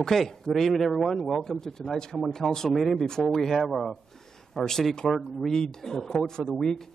Okay, good evening, everyone. Welcome to tonight's common council meeting. Before we have uh, our city clerk read the quote for the week,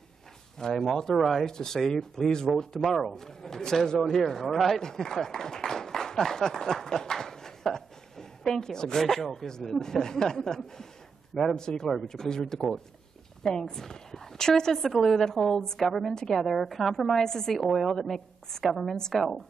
I am authorized to say, please vote tomorrow. It says on here, all right? Thank you. It's a great joke, isn't it? Madam City Clerk, would you please read the quote? Thanks. Truth is the glue that holds government together. Compromise is the oil that makes governments go.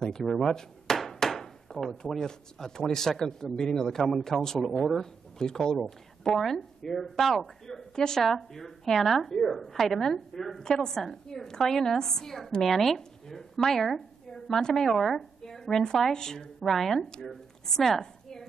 Thank you very much. Call the 20th, uh, 22nd meeting of the Common Council to order. Please call the roll. Boren. Here. Bauk. Gisha. Hannah. Heidemann. Kittleson. Clayunas. Manny. Meyer. Montemayor. Rindfleisch. Ryan. Smith.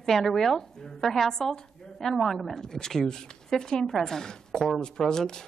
Vanderweel. Verhasselt. And Wangerman. Excuse. 15 present. Quorum is present.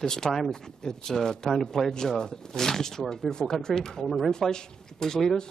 This time, it's uh, time to pledge uh, allegiance to our beautiful country. Alderman Rindfleisch, would you please lead us?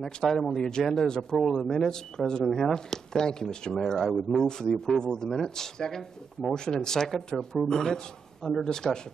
Next item on the agenda is approval of the minutes. President Hannah, Thank you, Mr. Mayor. I would move for the approval of the minutes. Second. Motion and second to approve minutes under discussion.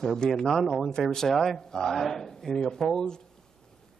There being none, all in favor say aye. Aye. Any opposed?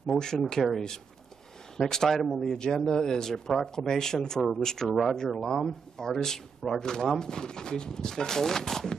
Motion carries. Next item on the agenda is a proclamation for Mr. Roger Lam, artist Roger Lam. Would you please step forward?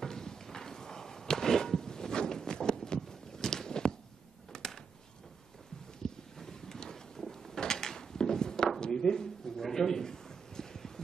Good evening. Welcome.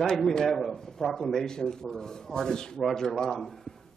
Tonight, we have a proclamation for artist Roger Lam.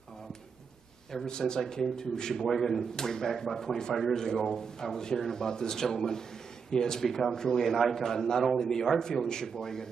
Um, Ever since I came to Sheboygan way back about 25 years ago, I was hearing about this gentleman. He has become truly an icon, not only in the art field in Sheboygan,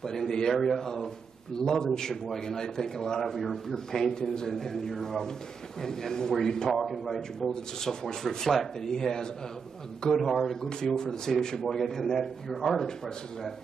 but in the area of love in Sheboygan. I think a lot of your, your paintings and, and your, um, and, and where you talk and write your bulletins and so forth reflect that he has a, a good heart, a good feel for the city of Sheboygan, and that your art expresses that.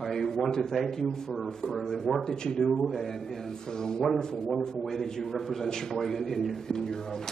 I want to thank you for, for the work that you do and, and for the wonderful, wonderful way that you represent Sheboygan in your, in your, um,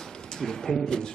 your paintings.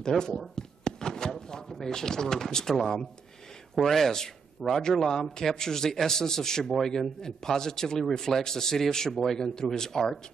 Therefore, we have a proclamation for Mr. Lam. Whereas Roger Lam captures the essence of Sheboygan and positively reflects the city of Sheboygan through his art.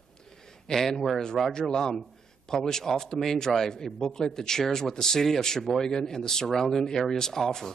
And whereas Roger Lam published Off the Main Drive, a booklet that shares what the city of Sheboygan and the surrounding areas offer.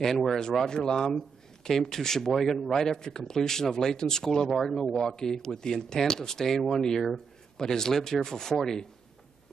And whereas Roger Lam came to Sheboygan right after completion of Layton School of Art in Milwaukee with the intent of staying one year, but has lived here for 40.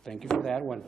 Thank you for that one.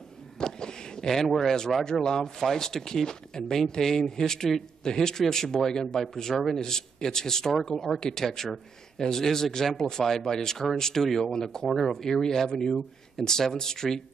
And whereas Roger Lam fights to keep and maintain history, the history of Sheboygan by preserving its, its historical architecture, as is exemplified by his current studio on the corner of Erie Avenue and 7th Street.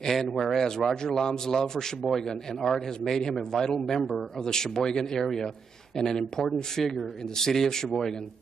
And whereas Roger Lam's love for Sheboygan and art has made him a vital member of the Sheboygan area and an important figure in the city of Sheboygan.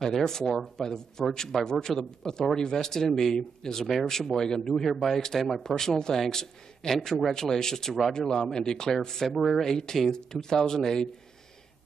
I therefore, by, the virtue, by virtue of the authority vested in me as the mayor of Sheboygan, do hereby extend my personal thanks and congratulations to Roger Lam and declare February 18, 2008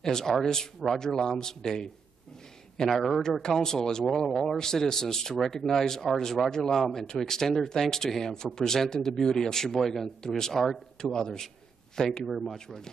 as Artist Roger Lam's Day. And I urge our council, as well as all our citizens, to recognize artist Roger Lam and to extend their thanks to him for presenting the beauty of Sheboygan through his art to others. Thank you very much, Roger.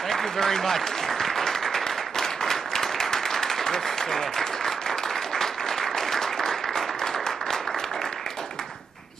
Thank you very much. This, uh,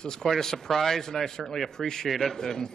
is quite a surprise, and I certainly appreciate it, and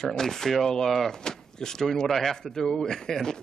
certainly feel uh, just doing what I have to do and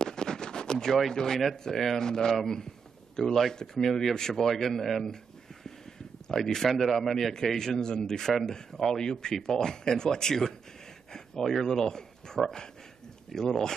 enjoy doing it, and um, do like the community of Sheboygan, and I defend it on many occasions and defend all of you people and what you, all your little, your little,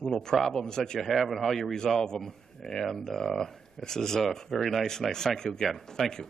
little problems that you have and how you resolve them. And uh, this is uh, very nice, and I thank you again. Thank you.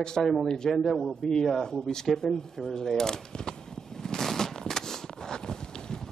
Next item on the agenda will be, uh, we'll be skipping. There is a uh,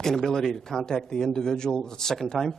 inability to contact the individual the second time.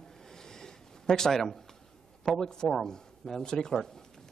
Next item, public forum. Madam City Clerk.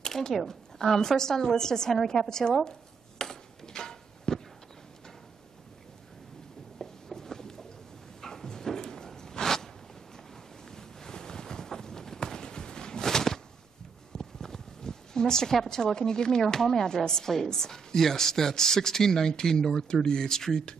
Thank you. Um, First on the list is Henry Capatillo. Mr. Capatillo, can you give me your home address, please? Yes, that's 1619 North 38th Street,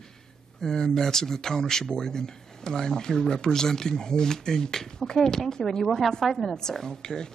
and that's in the town of Sheboygan. And I'm here representing Home Inc. Okay, thank you, and you will have five minutes, sir. Okay.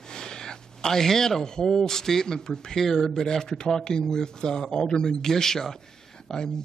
I had a whole statement prepared, but after talking with uh, Alderman Gisha, I'm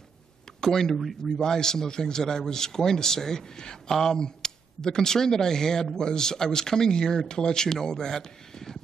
going to re- revise some of the things that I was going to say. Um, the concern that I had was I was coming here to let you know that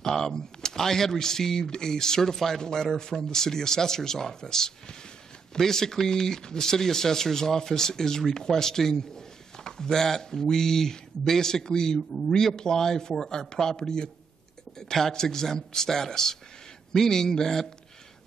um, I had received a certified letter from the city assessor's office. Basically, the city assessor's office is requesting that we basically reapply for our property tax exempt status, meaning that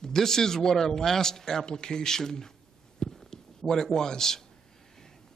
this is what our last application, what it was.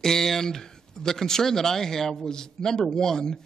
And the concern that I have was, number one,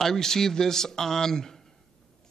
I received this on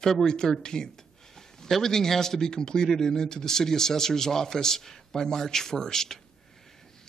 February 13th. Everything has to be completed and into the city assessor's office by March 1st.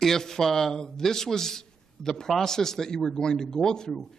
If uh, this was the process that you were going to go through,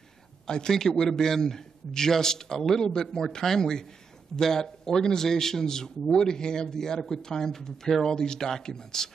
I think it would have been just a little bit more timely that organizations would have the adequate time to prepare all these documents.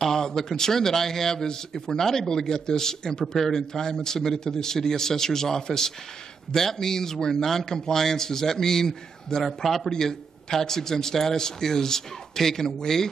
Uh, the concern that I have is if we're not able to get this and prepare it in time and submit it to the city assessor's office, that means we're in non-compliance. Does that mean that our property tax exempt status is taken away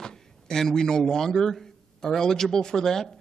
and we no longer are eligible for that?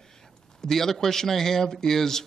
The other question I have is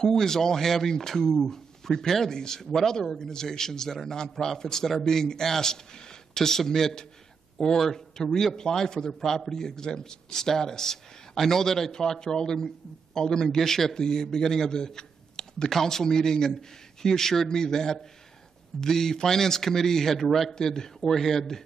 who is all having to prepare these? What other organizations that are nonprofits that are being asked to submit or to reapply for their property exempt status? I know that I talked to Alderman, Alderman Gish at the beginning of the, the council meeting, and he assured me that the Finance Committee had directed or had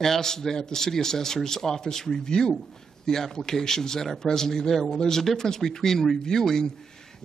asked that the City Assessor's Office review the applications that are presently there. Well, there's a difference between reviewing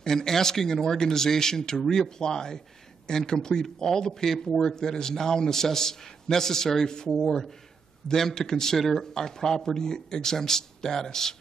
and asking an organization to reapply and complete all the paperwork that is now necess- necessary for them to consider our property exempt status.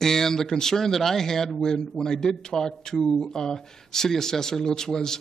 And the concern that I had when, when I did talk to uh, City Assessor Lutz was,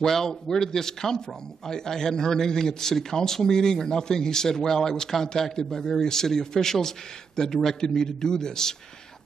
well, where did this come from? I, I, hadn't heard anything at the city council meeting or nothing. He said, well, I was contacted by various city officials that directed me to do this.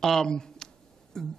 Um,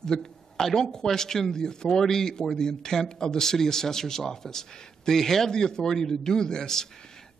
the, I don't question the authority or the intent of the city assessor's office. They have the authority to do this.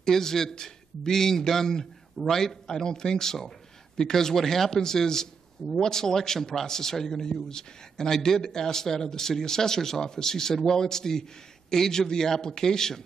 Is it being done right? I don't think so. Because what happens is, what selection process are you going to use? And I did ask that of the city assessor's office. He said, well, it's the age of the application.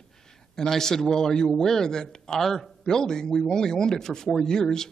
And I said, well, are you aware that our building, we've only owned it for four years,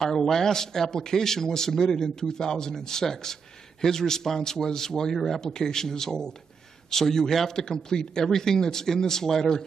our last application was submitted in 2006. His response was, well, your application is old. So you have to complete everything that's in this letter,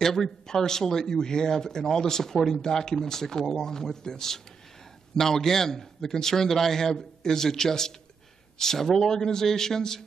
every parcel that you have, and all the supporting documents that go along with this. Now, again, the concern that I have is it just several organizations?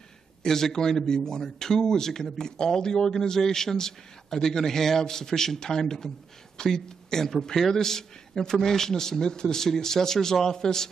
Is it going to be one or two? Is it going to be all the organizations? Are they going to have sufficient time to complete and prepare this information to submit to the city assessor's office?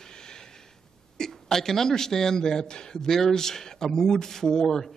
I can understand that there's a mood for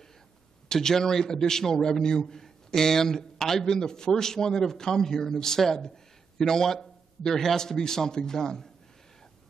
to generate additional revenue, and I've been the first one that have come here and have said, you know what, there has to be something done.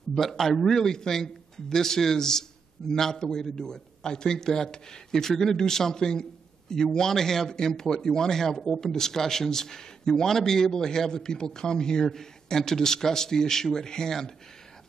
But I really think this is not the way to do it. I think that if you're going to do something, you want to have input, you want to have open discussions, you want to be able to have the people come here and to discuss the issue at hand.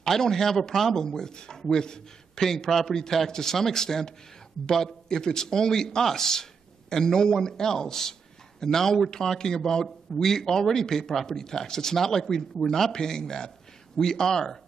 I don't have a problem with, with paying property tax to some extent, but if it's only us and no one else, and now we're talking about we already pay property tax. It's not like we, we're not paying that. We are.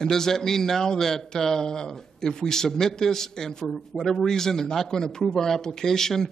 And does that mean now that uh, if we submit this and for whatever reason they're not going to approve our application,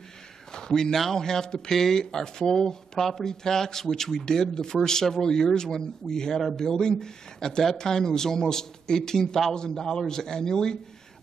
We now have to pay our full property tax, which we did the first several years when we had our building. At that time, it was almost $18,000 annually.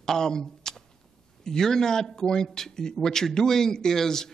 Um, You're not going to, what you're doing is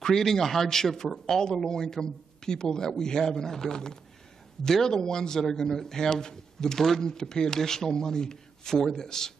creating a hardship for all the low-income people that we have in our building. They're the ones that are going to have the burden to pay additional money for this.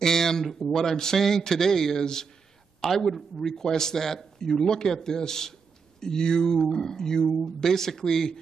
And what I'm saying today is, I would request that you look at this, you, you basically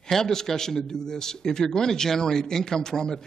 have discussion to do this. If you're going to generate income from it,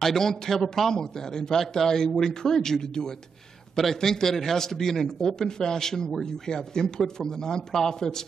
I don't have a problem with that. In fact, I would encourage you to do it. But I think that it has to be in an open fashion where you have input from the nonprofits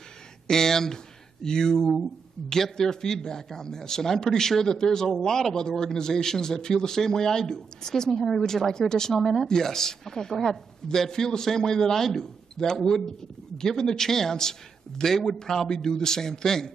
and you get their feedback on this. And I'm pretty sure that there's a lot of other organizations that feel the same way I do. Excuse me, Henry, would you like your additional minute? Yes. Okay, go ahead. that feel the same way that I do, that would, given the chance, they would probably do the same thing.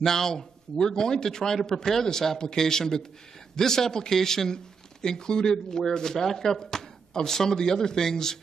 Now, we're going to try to prepare this application, but this application included where the backup of some of the other things,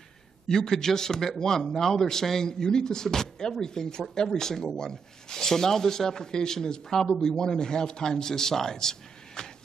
you could just submit one. Now they're saying you need to submit everything for every single one. So now this application is probably one and a half times this size.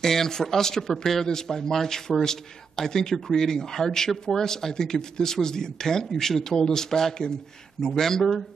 And for us to prepare this by March 1st, I think you're creating a hardship for us. I think if this was the intent, you should have told us back in November,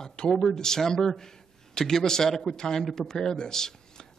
October, December, to give us adequate time to prepare this.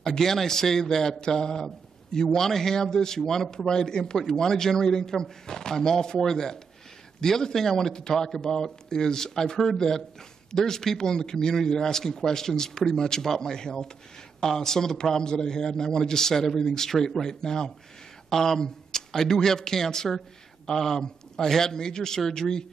Again, I say that uh, you want to have this, you want to provide input, you want to generate income. I'm all for that. The other thing I wanted to talk about is I've heard that there's people in the community that are asking questions pretty much about my health, uh, some of the problems that I had, and I want to just set everything straight right now. Um, I do have cancer. Um, I had major surgery.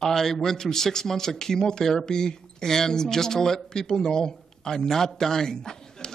I went through six months of chemotherapy, and me, just to let people know, I'm not dying.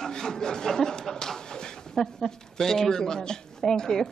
Thank you very much. Henry. Thank you.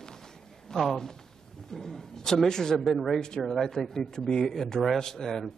Some issues have been raised here that I think need to be addressed, and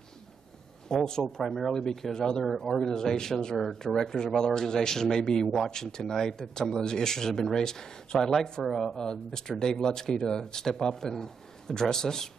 also primarily because other organizations or directors of other organizations may be watching tonight, that some of those issues have been raised. So I'd like for uh, uh, Mr. Dave Lutsky to step up and address this.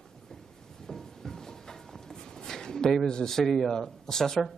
Dave is the city uh, assessor.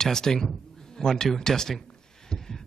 Testing. One, two, testing.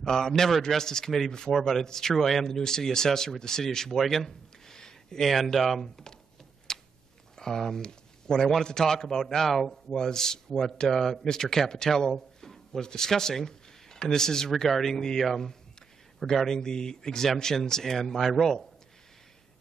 Uh, I've never addressed this committee before, but it's true. I am the new city assessor with the city of Sheboygan. And um, um, what I wanted to talk about now was what uh, Mr. Capitello was discussing, and this is regarding the, um, regarding the exemptions and my role.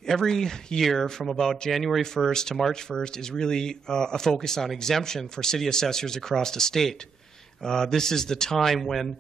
Every year from about January 1st to March 1st is really uh, a focus on exemption for city assessors across the state. Uh, this is the time when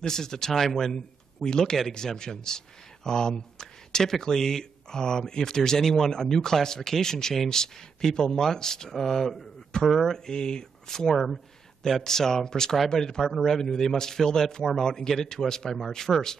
this is the time when we look at exemptions. Um, typically, um, if there's anyone a new classification change, people must, uh, per a form that's uh, prescribed by the Department of Revenue, they must fill that form out and get it to us by March 1st.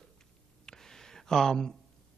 Um,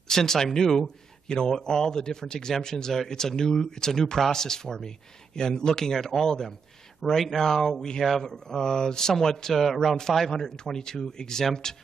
since I'm new, you know, all the different exemptions, are, it's a new it's a new process for me, and looking at all of them. Right now, we have uh, somewhat uh, around 522 exempt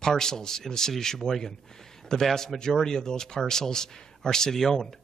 parcels in the city of Sheboygan. The vast majority of those parcels are city-owned.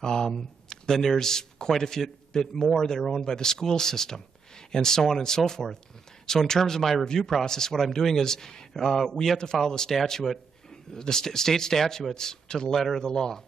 Um, then there's quite a few, bit more that are owned by the school system, and so on and so forth. So in terms of my review process, what I'm doing is uh, we have to follow the statute, the st- state statutes to the letter of the law.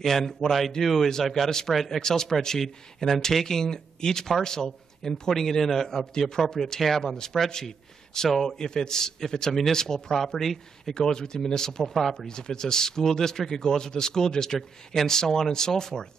And what I do is I've got a spread, Excel spreadsheet, and I'm taking each parcel and putting it in a, a, the appropriate tab on the spreadsheet. So if it's if it's a municipal property, it goes with the municipal properties. If it's a school district, it goes with the school district, and so on and so forth.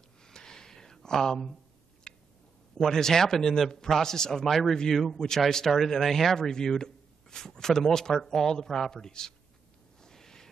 Um, what has happened in the process of my review, which I started and I have reviewed, for the most part, all the properties.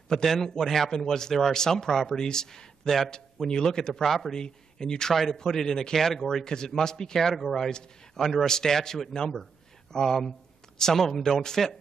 But then what happened was there are some properties that when you look at the property and you try to put it in a category, because it must be categorized under a statute number, um, some of them don't fit.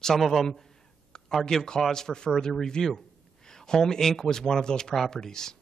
Some of them are give cause for further review. Home Inc. was one of those properties.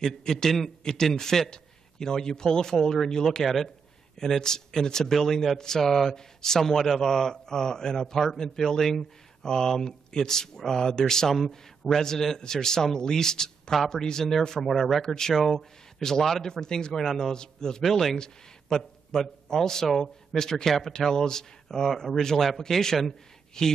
It, it, didn't, it didn't fit. You know, you pull a folder and you look at it, and it's and it's a building that's uh, somewhat of a uh, an apartment building. Um, it's uh, there's some resident there's some leased properties in there from what our records show. There's a lot of different things going on in those those buildings, but but also Mr. Capitello's uh, original application, he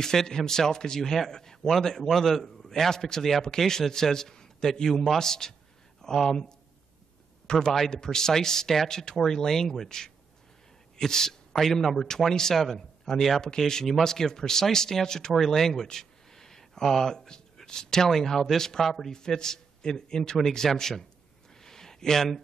fit himself because you have one of the one of the aspects of the application that says that you must um, provide the precise statutory language. It's item number 27 on the application. You must give precise statutory language uh, telling how this property fits in, into an exemption. And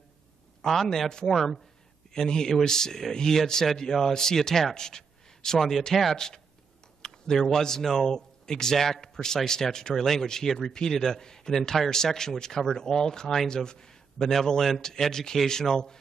on that form, and he, it was, he had said, uh, see attached. So on the attached, there was no exact, precise statutory language. He had repeated a, an entire section which covered all kinds of benevolent, educational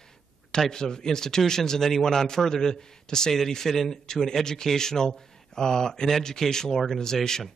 types of institutions, and then he went on further to, to say that he fit into an educational, uh, an educational organization.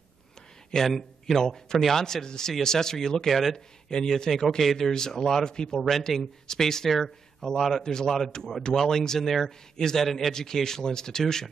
And you know, from the onset as the city assessor, you look at it and you think, okay, there's a lot of people renting space there. A lot of there's a lot of dwellings in there. Is that an educational institution?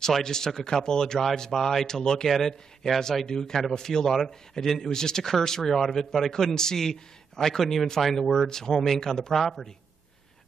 So I just took a couple of drives by to look at it as I do kind of a field audit. I didn't. It was just a cursory audit of it, but I couldn't see. I couldn't even find the words home inc on the property.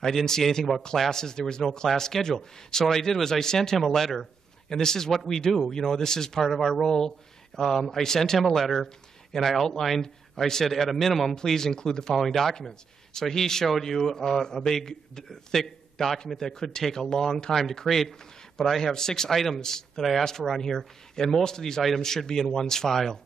I didn't see anything about classes. There was no class schedule. So what I did was I sent him a letter, and this is what we do. You know, this is part of our role. Um, I sent him a letter, and I outlined. I said, at a minimum, please include the following documents. So he showed you a, a big, thick document that could take a long time to create. But I have six items that I asked for on here, and most of these items should be in one's file.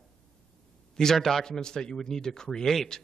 These aren't documents that you would need to create.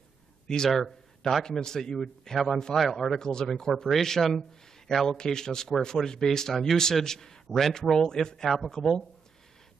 These are documents that you would have on file articles of incorporation, allocation of square footage based on usage, rent roll if applicable,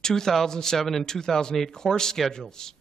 2007 and 2008 course schedules.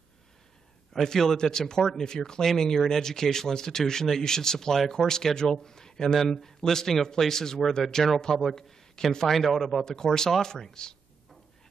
I feel that that's important if you're claiming you're an educational institution that you should supply a course schedule and then listing of places where the general public can find out about the course offerings.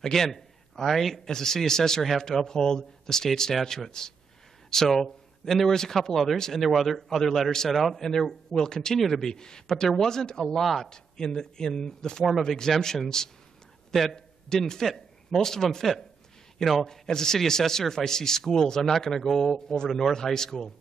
Again, I, as a city assessor, have to uphold the state statutes. So and there was a couple others, and there were other, other letters set out, and there will continue to be. But there wasn't a lot in the, in the form of exemptions that didn't fit. Most of them fit. You know, as a city assessor, if I see schools, I'm not going to go over to North High School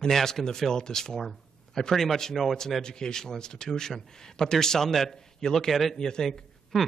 and ask them to fill out this form. I pretty much know it's an educational institution. But there's some that you look at it and you think, hmm,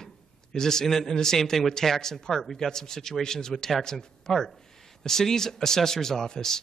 is this in, in the same thing with tax and part? We've got some situations with tax and part. The city's assessor's office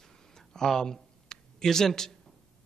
um, isn't,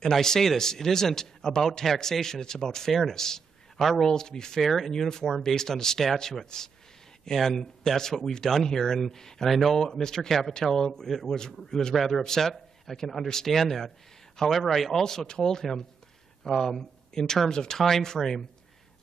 and I say this, it isn't about taxation, it's about fairness. Our role is to be fair and uniform based on the statutes. And that's what we've done here. And, and I know Mr. Capitello was, was rather upset. I can understand that. However, I also told him, um, in terms of time frame,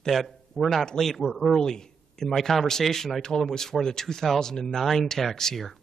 that we're not late, we're early. In my conversation, I told him it was for the 2009 tax year.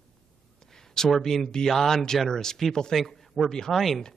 So we're being beyond generous. People think we're behind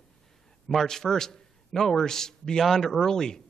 March 1st. No, we're beyond early.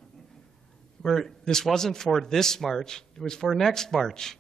We're, this wasn't for this March, it was for next March.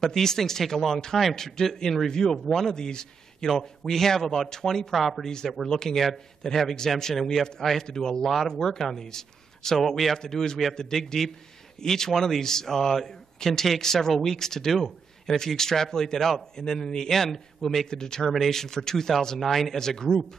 But these things take a long time. To, in review of one of these, you know, we have about 20 properties that we're looking at that have exemption, and we have to, I have to do a lot of work on these. So what we have to do is we have to dig deep. Each one of these uh, can take several weeks to do. And if you extrapolate that out, and then in the end, we'll make the determination for 2009 as a group.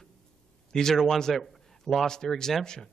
These are the ones that lost their exemption.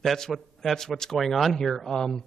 That's what that's what's going on here. Um,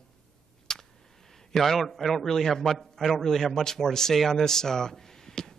you know, I don't I don't really have much I don't really have much more to say on this. Uh,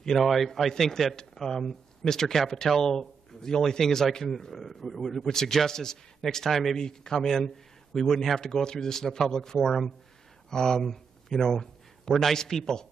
you know, I, I think that um, Mr. Capitello. The only thing is I can uh, would suggest is next time maybe you can come in. We wouldn't have to go through this in a public forum. Um, you know, we're nice people.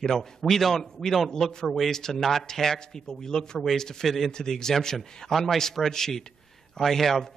You know, we don't we don't look for ways to not tax people. We look for ways to fit into the exemption. On my spreadsheet, I have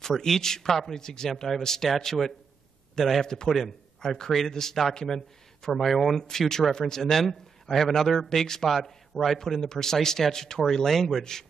for each property that's exempt, I have a statute that I have to put in. I've created this document for my own future reference, and then I have another big spot where I put in the precise statutory language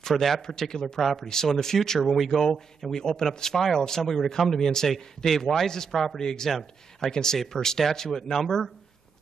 for that particular property. So in the future, when we go and we open up this file, if somebody were to come to me and say, Dave, why is this property exempt? I can say per statute number,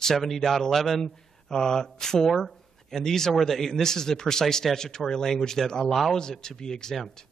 70.11, uh, 4, and these are where the, and this is the precise statutory language that allows it to be exempt.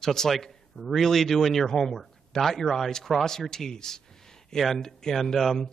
So it's like really doing your homework. dot your i's, cross your t's, and and um,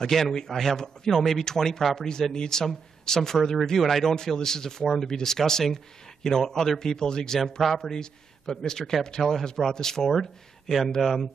again, we I have you know maybe 20 properties that need some some further review, and I don't feel this is a forum to be discussing you know other people's exempt properties. But Mr. Capitello has brought this forward, and um,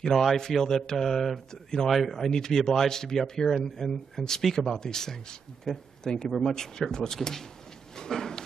you know I feel that uh, you know I, I need to be obliged to be up here and, and, and speak about these things. Okay, thank you very much. Sure. Tulowitzki.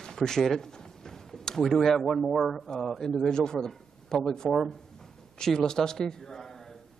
Appreciate it. We do have one more uh, individual for the public forum. Chief Listowski? Your Honor,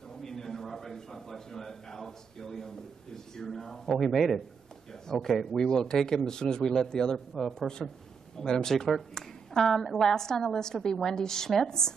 I don't mean to interrupt, I just want to let you know that Alex Gilliam is here now. Oh, he made it. Yes. Okay, we will take him as soon as we let the other uh, person. Madam City Clerk? Um, Last on the list would be Wendy Schmitz.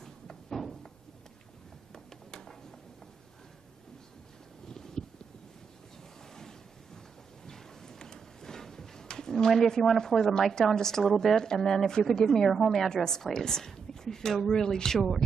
Wendy, if you want to pull the mic down just a little bit, and then if you could give me your home address, please. Makes me feel really short.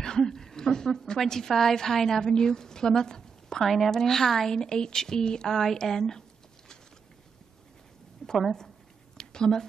25 Hine Avenue, Plymouth. Pine Avenue, Hine, H E I N, Plymouth. Plymouth.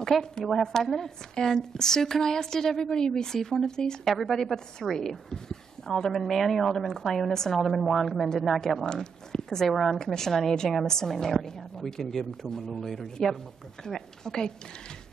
Okay, you will have five minutes. And Sue, can I ask, did everybody receive one of these? Everybody but three. Alderman Manny, Alderman Clayunas, and Alderman Wongman did not get one because they were on Commission on Aging. I'm assuming they already had one. We can give them to them a little later. Just Yep. put him up there. Correct. Okay.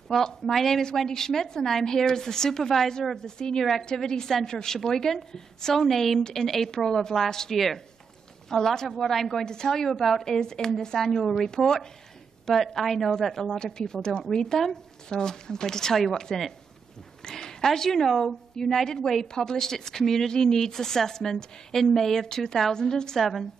Well, my name is Wendy Schmitz, and I'm here as the supervisor of the Senior Activity Center of Sheboygan, so named in April of last year. A lot of what I'm going to tell you about is in this annual report, but I know that a lot of people don't read them, so I'm going to tell you what's in it. As you know, United Way published its community needs assessment in May of 2007,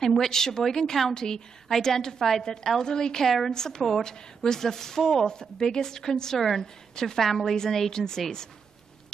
in which Sheboygan County identified that elderly care and support was the fourth biggest concern to families and agencies.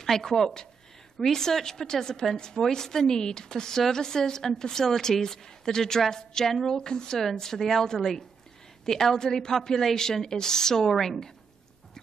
I quote Research participants voiced the need for services and facilities that address general concerns for the elderly. The elderly population is soaring.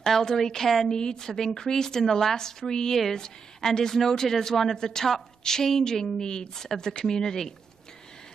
Elderly care needs have increased in the last three years and is noted as one of the top changing needs of the community.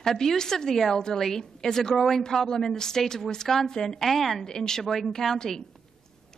Abuse of the elderly is a growing problem in the state of Wisconsin and in Sheboygan County.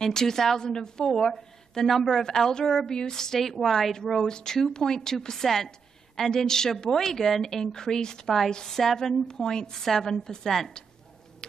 In 2004, the number of elder abuse statewide rose 2.2%, and in Sheboygan increased by 7.7%.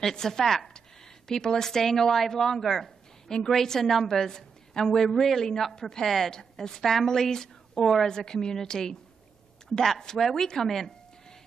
It's a fact. People are staying alive longer, in greater numbers, and we're really not prepared as families or as a community. That's where we come in.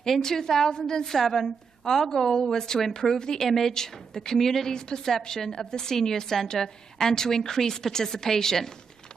In 2007, our goal was to improve the image, the community's perception of the Senior Center, and to increase participation.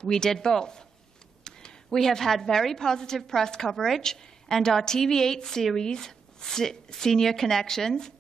We did both. We have had very positive press coverage, and our TV8 series, Se- Senior Connections,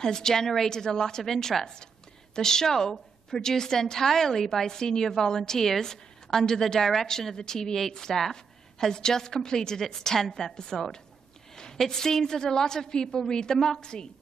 has generated a lot of interest. The show, produced entirely by senior volunteers under the direction of the TV8 staff, has just completed its 10th episode. It seems that a lot of people read the Moxie,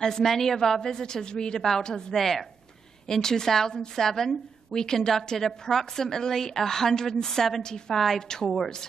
as many of our visitors read about us there. In 2007, we conducted approximately 175 tours.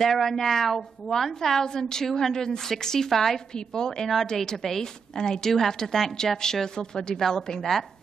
There are now 1,265 people in our database, and I do have to thank Jeff Scherzel for developing that.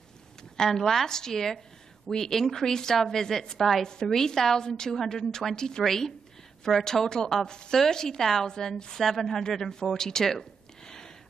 And last year, we increased our visits by 3,223 for a total of 30,742.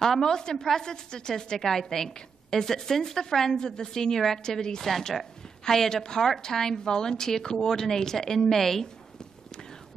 Our most impressive statistic, I think, is that since the Friends of the Senior Activity Center hired a part time volunteer coordinator in May,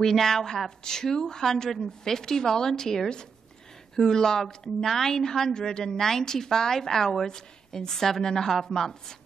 we now have 250 volunteers who logged 995 hours in seven and a half months.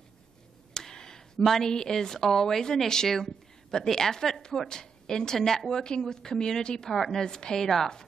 Money is always an issue, but the effort put into networking with community partners paid off.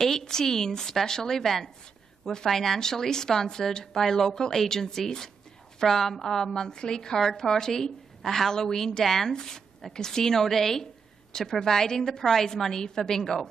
18 special events were financially sponsored by local agencies, from our monthly card party, a Halloween dance, a casino day, to providing the prize money for bingo.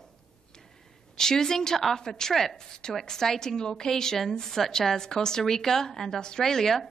Choosing to offer trips to exciting locations such as Costa Rica and Australia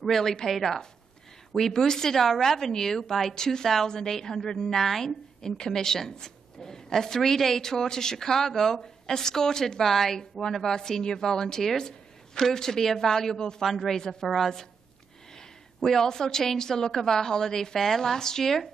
really paid off. We boosted our revenue by 2,809 in commissions. A three day tour to Chicago, escorted by one of our senior volunteers, proved to be a valuable fundraiser for us. We also changed the look of our holiday fair last year.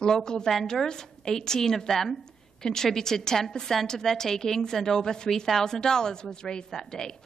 Local vendors, 18 of them, contributed 10% of their takings, and over $3,000 was raised that day.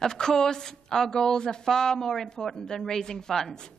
Of course, our goals are far more important than raising funds.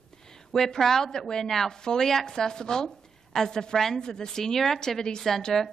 We're proud that we're now fully accessible as the Friends of the Senior Activity Center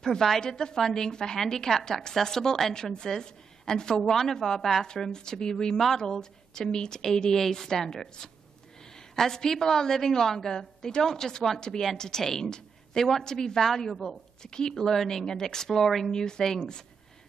provided the funding for handicapped accessible entrances and for one of our bathrooms to be remodeled to meet ADA standards. As people are living longer, they don't just want to be entertained, they want to be valuable, to keep learning and exploring new things.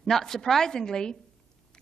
Not surprisingly,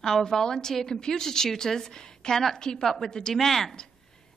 our volunteer computer tutors cannot keep up with the demand,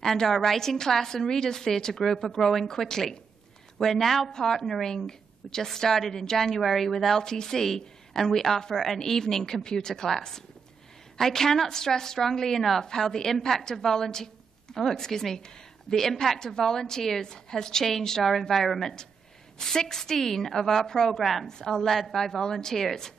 and our writing class and readers theatre group are growing quickly. We're now partnering, we just started in January with LTC, and we offer an evening computer class. I cannot stress strongly enough how the impact of volunteer oh, excuse me, the impact of volunteers has changed our environment. 16 of our programs are led by volunteers.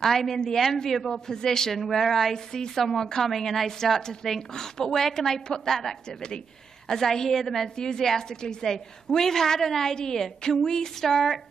I'm in the enviable position where I see someone coming and I start to think, oh, but where can I put that activity? As I hear them enthusiastically say, We've had an idea. Can we start?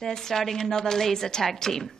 They're starting another laser tag team.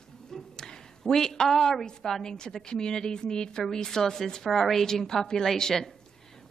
We are responding to the community's need for resources for our aging population.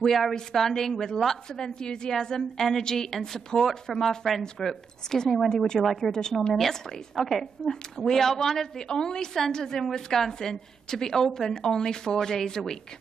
We are responding with lots of enthusiasm, energy, and support from our friends group. Excuse me, Wendy, would you like your additional minutes? Yes, please. Okay. We are one of the only centers in Wisconsin to be open only four days a week.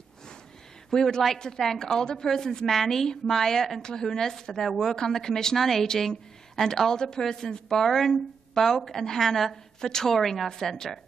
We would like to thank Alderpersons Manny, Maya, and Klahunas for their work on the Commission on Aging, and Alderpersons Barron, Bauk, and Hannah for touring our center.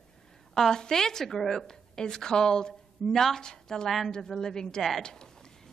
Our theatre group is called Not the Land of the Living Dead.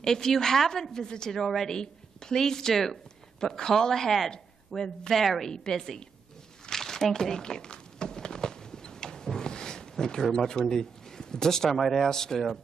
If you haven't visited already, please do, but call ahead. We're very busy. Thank you. Thank you. Thank you very much, Wendy. At this time, I'd ask uh,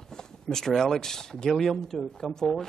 Mr. Alex Gilliam to come forward.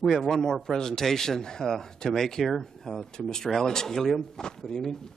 We have one more presentation uh, to make here uh, to Mr. Alex Gilliam. Good evening.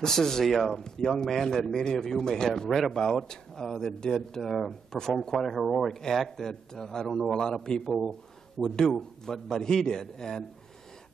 This is a uh, young man that many of you may have read about uh, that did uh, perform quite a heroic act that uh, I don't know a lot of people would do, but, but he did. And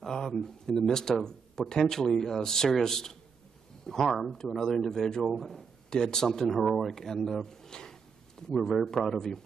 um, in the midst of potentially uh, serious harm to another individual, did something heroic, and uh, we're very proud of you.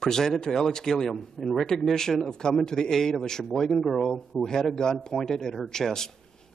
Presented to Alex Gilliam in recognition of coming to the aid of a Sheboygan girl who had a gun pointed at her chest.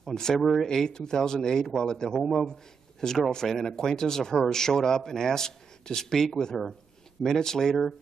On February 8, 2008, while at the home of his girlfriend, an acquaintance of hers showed up and asked to speak with her. Minutes later,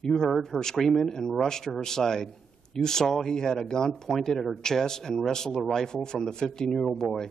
you heard her screaming and rushed to her side. You saw he had a gun pointed at her chest and wrestled the rifle from the 15 year old boy.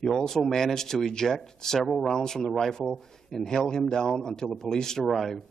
You also managed to eject several rounds from the rifle and held him down until the police arrived.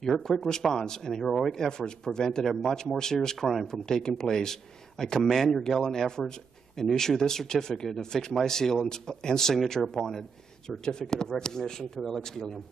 Your quick response and heroic efforts prevented a much more serious crime from taking place. I commend your gallant efforts and issue this certificate and affix my seal and, and signature upon it. Certificate of recognition to Alex Gilliam.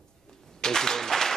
Thank you very much.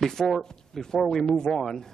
Before, before we move on,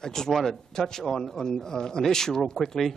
I just want to touch on, on uh, an issue real quickly.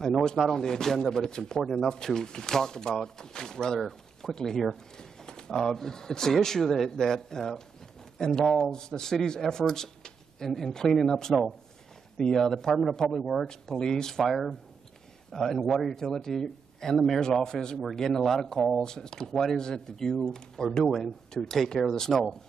I know it's not on the agenda, but it's important enough to, to talk about rather quickly here. Uh, it's the issue that, that uh, involves the city's efforts in, in cleaning up snow. The uh, Department of Public Works, police, fire, uh, and water utility, and the mayor's office, we're getting a lot of calls as to what is it that you are doing to take care of the snow.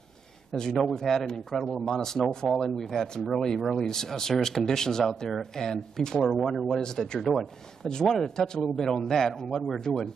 As you know, we've had an incredible amount of snow falling. We've had some really, really uh, serious conditions out there, and people are wondering what is it that you're doing. I just wanted to touch a little bit on that, on what we're doing.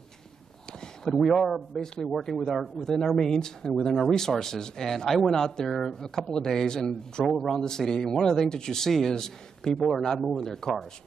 But we are basically working with our, within our means and within our resources. And I went out there a couple of days and drove around the city, and one of the things that you see is people are not moving their cars.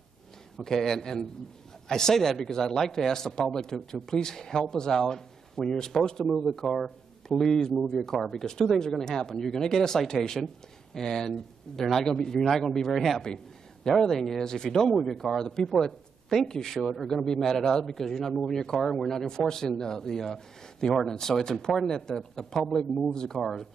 Okay, and, and I say that because I'd like to ask the public to, to please help us out. When you're supposed to move the car, please move your car because two things are going to happen. You're going to get a citation, and they're not going to be, you're not going to be very happy. The other thing is, if you don't move your car, the people that think you should are going to be mad at us because you're not moving your car and we're not enforcing the, the, uh, the ordinance. So it's important that the, the public moves the cars.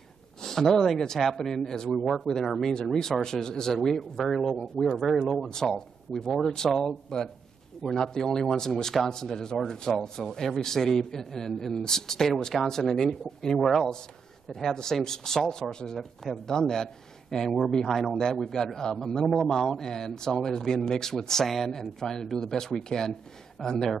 Another thing that's happening as we work within our means and resources is that we very low we are very low on salt. We've ordered salt, but we're not the only ones in Wisconsin that has ordered salt. So every city in, in, the state of Wisconsin and any, anywhere else that have the same salt sources that have done that, and we're behind on that. We've got um, a minimal amount, and some of it is being mixed with sand and trying to do the best we can on there.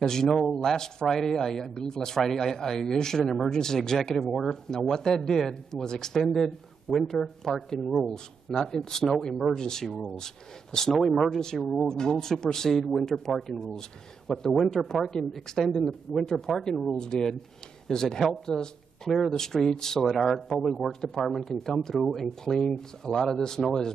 As you know, last Friday, I, I believe last Friday, I, I issued an emergency executive order. Now, what that did was extended winter parking rules, not snow emergency rules. The snow emergency rules will supersede winter parking rules. What the winter parking, extending the winter parking rules did is it helped us clear the streets so that our public works department can come through and clean a lot of the snow that has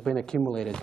been accumulated.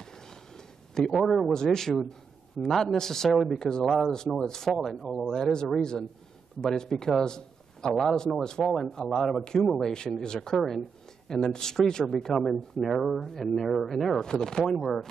The order was issued not necessarily because a lot of the snow has fallen, although that is a reason, but it's because a lot of snow has fallen, a lot of accumulation is occurring, and the streets are becoming narrower and narrower and narrower to the point where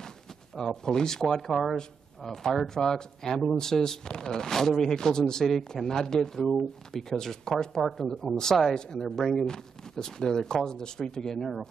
uh, police squad cars, uh, fire trucks, ambulances, uh, other vehicles in the city cannot get through because there's cars parked on the, on the sides and they're bringing, this, they're causing the street to get narrow.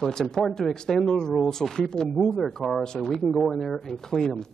So it's important to extend those rules so people move their cars so we can go in there and clean them.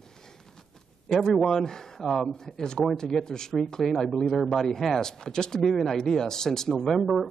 Everyone um, is going to get their street clean. I believe everybody has. But just to give you an idea, since November,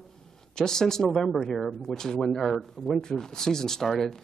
just since November here, which is when our winter season started,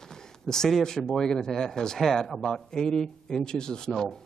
the city of Sheboygan has had about 80 inches of snow.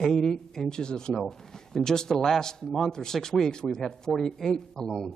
80 inches of snow. In just the last month or six weeks, we've had 48 alone.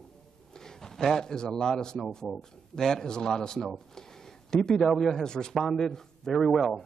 That is a lot of snow, folks. That is a lot of snow. DPW has responded very well.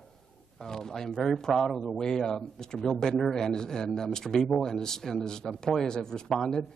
Um, I am very proud of the way uh, Mr. Bill Bittner and, and uh, Mr. Beeble and his, and his employees have responded.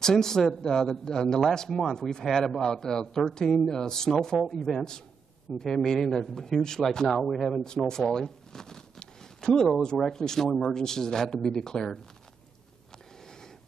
Since the, uh, the, in the last month, we've had about uh, 13 uh, snowfall events, okay, meaning that huge, like now, we're having snow falling. Two of those were actually snow emergencies that had to be declared.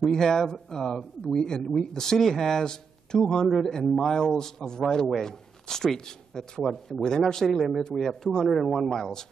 We have, uh, we, and we, the city has 200 and miles of right-of-way streets. That's what, within our city limits, we have 201 miles.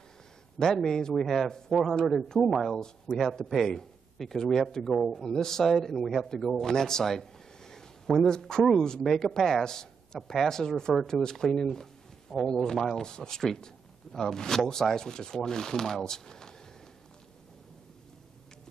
That means we have 402 miles we have to pay because we have to go on this side and we have to go on that side. When the crews make a pass, a pass is referred to as cleaning all those miles of street, uh, both sides, which is 402 miles.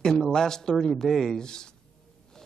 In the last 30 days,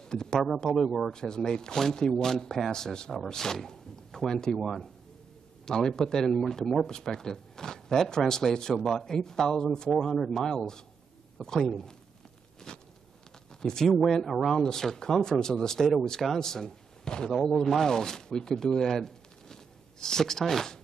the Department of Public Works has made 21 passes of our city. 21. Now let me put that into more perspective. That translates to about 8,400 miles of cleaning. If you went around the circumference of the state of Wisconsin with all those miles, we could do that six times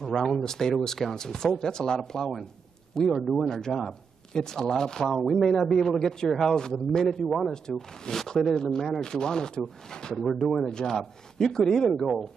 around the state of Wisconsin. Folks, that's a lot of plowing. We are doing our job. It's a lot of plowing. We may not be able to get to your house the minute you want us to and clean it in the manner that you want us to, but we're doing a job. You could even go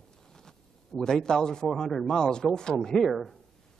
with 8,400 miles, go from here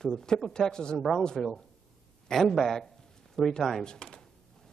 to the tip of Texas in Brownsville and back three times.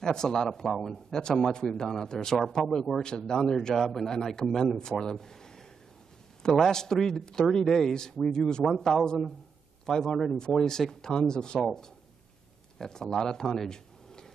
That's a lot of plowing. That's how much we've done out there. So our public works has done their job, and, and I commend them for them. The last three, 30 days, we've used 1,546 tons of salt. That's a lot of tonnage.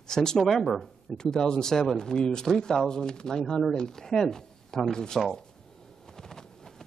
Since November in 2007, we used 3,910 tons of salt.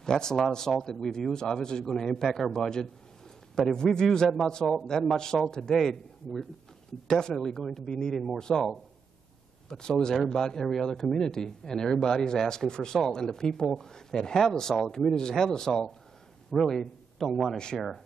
That's a lot of salt that we've used. Obviously, it's going to impact our budget. But if we've used that much salt, that much salt to definitely going to be needing more salt. But so is everybody, every other community, and everybody's asking for salt. And the people that have the salt, communities that have the salt, really don't want to share.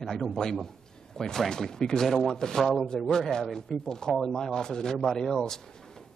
And I don't blame them, quite frankly, because they don't want the problems that we're having. People calling my office and everybody else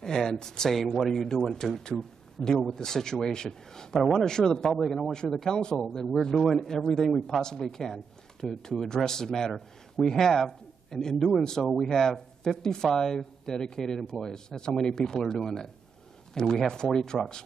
and saying, what are you doing to, to deal with the situation? But I want to assure the public and I want to assure the council that we're doing everything we possibly can to, to address this matter. We have, and in doing so, we have 55 dedicated employees. That's how many people are doing that. And we have 40 trucks.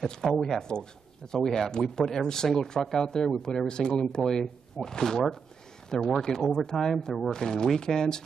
That's all we have, folks. That's all we have. We put every single truck out there. We put every single employee to work. They're working overtime. They're working in weekends.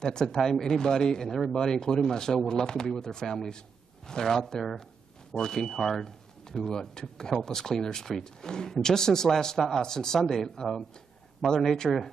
That's the time anybody and everybody, including myself, would love to be with their families. They're out there working hard to, uh, to help us clean their streets. And just since last uh, since Sunday, um, Mother Nature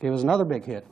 gave us another big hit.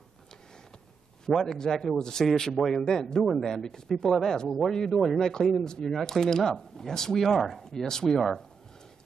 What exactly was the city of Sheboygan then, doing then? Because people have asked, well, what are you doing? You're not cleaning, you're not cleaning up. Yes, we are. Yes, we are.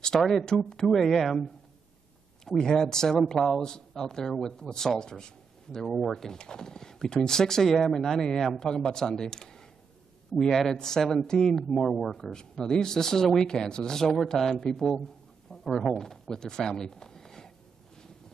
Starting at 2, 2 a.m., we had seven plows out there with, with salters. They were working. Between 6 a.m. and 9 a.m., talking about Sunday, we added 17 more workers. Now, these, this is a weekend, so this is overtime. People are at home with their family.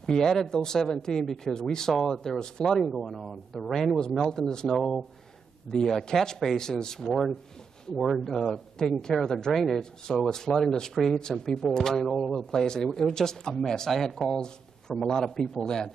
We added those 17 because we saw that there was flooding going on. The rain was melting the snow. The uh, catch basins weren't, weren't uh, taking care of the drainage, so it was flooding the streets and people were running all over the place. It, it was just a mess. I had calls from a lot of people then.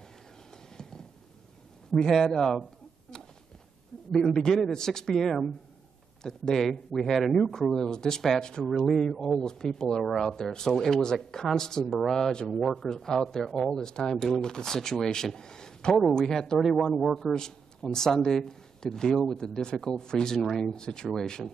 We had, uh, be- beginning at 6 p.m., that day, we had a new crew that was dispatched to relieve all those people that were out there. So it was a constant barrage of workers out there all this time dealing with the situation. Total, we had 31 workers on Sunday to deal with the difficult freezing rain situation.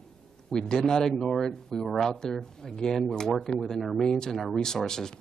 We did not ignore it. We were out there. Again, we're working within our means and our resources.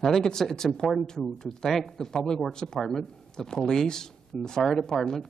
And I think it's, it's important to, to thank the Public Works Department, the police, and the fire department,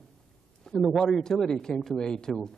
and the water utility came to aid too.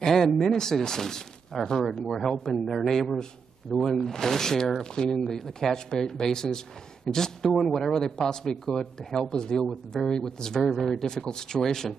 And many citizens, I heard, were helping their neighbors, doing their share of cleaning the, the catch ba- basins, and just doing whatever they possibly could to help us deal with, very, with this very, very difficult situation.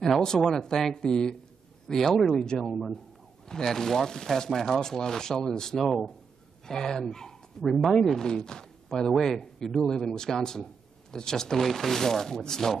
And I also want to thank the, the elderly gentleman that walked past my house while I was shoveling the snow and reminded me, by the way, you do live in Wisconsin. That's just the way things are with snow.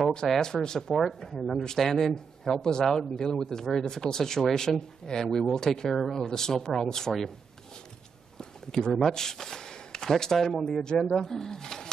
Folks, I ask for your support and understanding. Help us out in dealing with this very difficult situation, and we will take care of the snow problems for you. Thank you very much. Next item on the agenda.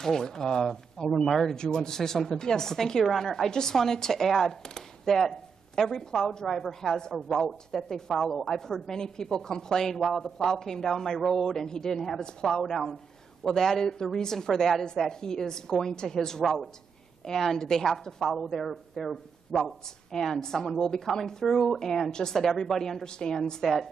Oh, uh, Alderman Meyer, did you want to say something? Yes, thank you, Your Honor. I just wanted to add that every plow driver has a route that they follow. I've heard many people complain, "Wow, the plow came down my road and he didn't have his plow down." Well, that is, the reason for that is that he is going to his route, and they have to follow their, their routes. And someone will be coming through, and just that everybody understands that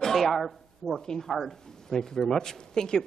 they are working hard. Thank you very much. Thank you.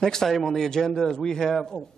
Next item on the agenda is we have, oh,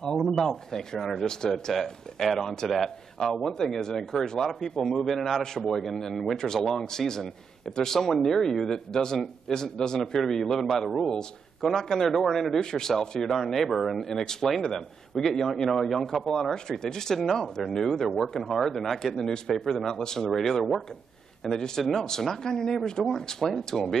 Alderman Bauk. Thanks, Your Honor. Just to, to add on to that, uh, one thing is, I encourage a lot of people move in and out of Sheboygan, and winter's a long season. If there's someone near you that doesn't isn't doesn't appear to be living by the rules, go knock on their door and introduce yourself to your darn neighbor and, and explain to them. We get young, you know, a young couple on our street. They just didn't know. They're new. They're working hard. They're not getting the newspaper. They're not listening to the radio. They're working, and they just didn't know. So knock on your neighbor's door and explain it to them. Be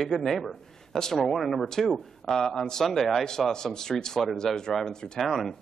a good neighbor. That's number one. And number two, uh, on Sunday, I saw some streets flooded as I was driving through town and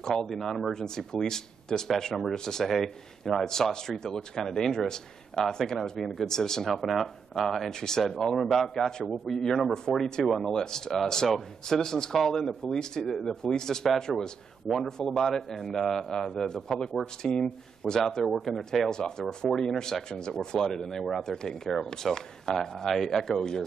called the non-emergency police dispatch number just to say, hey, you know, I saw a street that looks kind of dangerous, uh, thinking I was being a good citizen helping out. Uh, and she said, Alderman Bout, gotcha. We'll, you're number 42 on the list. Uh, so citizens called in. The police, t- the police dispatcher was wonderful about it, and uh, uh, the, the public works team was out there working their tails off. There were 40 intersections that were flooded, and they were out there taking care of them. So I I echo your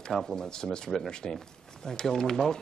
compliments to Mr. Bittner's team. Thank you, Alderman Bauk.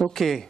Okay.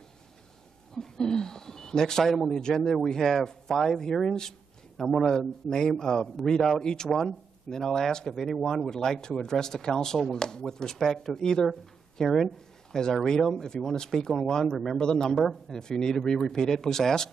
Next item on the agenda, we have five hearings. I'm going to name, uh, read out each one, and then I'll ask if anyone would like to address the council with, with respect to either hearing. As I read them, if you want to speak on one, remember the number, and if you need to be repeated, please ask.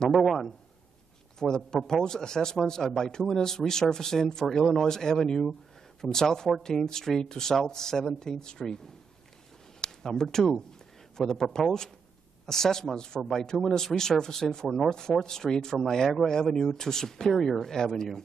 Number one, for the proposed assessments of bituminous resurfacing for Illinois Avenue from South 14th Street to South 17th Street. Number two, for the proposed assessments for bituminous resurfacing for North 4th Street from Niagara Avenue to Superior Avenue.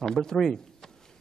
Number three,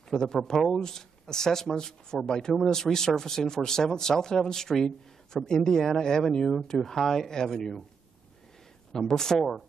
for the proposed assessments for bituminous resurfacing for 7th, South 7th Street from Indiana Avenue to High Avenue. Number four,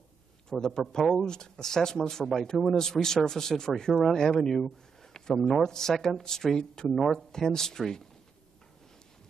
for the proposed assessments for bituminous resurfacing for Huron Avenue from North 2nd Street to North 10th Street.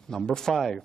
Number five,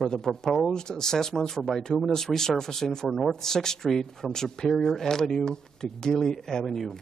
for the proposed assessments for bituminous resurfacing for North 6th Street from Superior Avenue to Geele Avenue.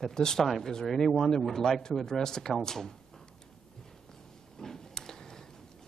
At this time, is there anyone that would like to address the council?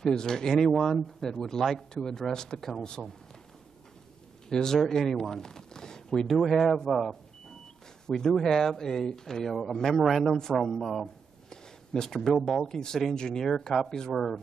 Is there anyone that would like to address the council? Is there anyone? We do have, uh, we do have a, a, a memorandum from uh, Mr. Bill Balke, city engineer. Copies were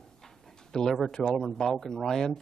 delivered to Alderman Bauk and Ryan.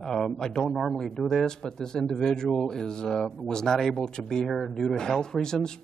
Um, I don't normally do this, but this individual is, uh, was not able to be here due to health reasons,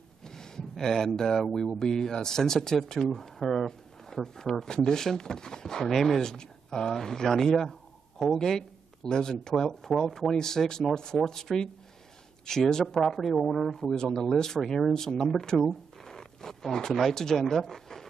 and uh, we will be uh, sensitive to her, her, her condition. Her name is uh, Janita Holgate, lives in 12 1226 North 4th Street. She is a property owner who is on the list for hearings on number two on tonight's agenda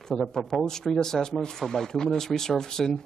for the proposed street assessments for bituminous resurfacing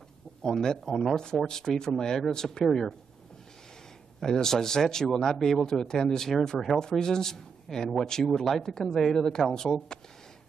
on that, on North Fourth Street from Niagara to Superior. As I said, she will not be able to attend this hearing for health reasons, and what she would like to convey to the council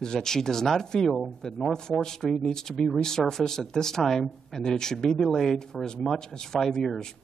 is that she does not feel that North Fourth Street needs to be resurfaced at this time, and that it should be delayed for as much as five years.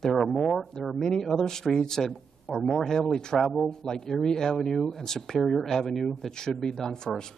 There are more, there are many other streets that are more heavily traveled, like Erie Avenue and Superior Avenue, that should be done first.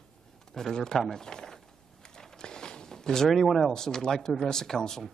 That is her comment. Is there anyone else that would like to address the council?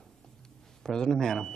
President Hanna.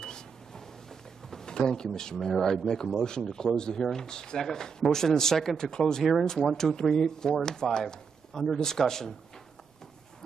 Thank you, Mr. Mayor. I'd make a motion to close the hearings. Second. Motion and second to close hearings, one, two, three, four, and five. Under discussion.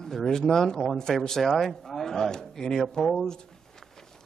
There is none. All in favor say aye. Aye. Any opposed?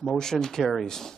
Motion carries.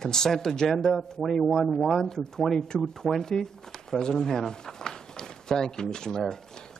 Consent agenda 21-1 through 22-20. President Hanna. Thank you, Mr. Mayor.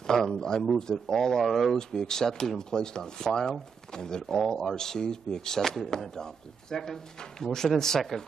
Um, I move that all ROs be accepted and placed on file, and that all RCs be accepted and adopted. Second. Motion and second.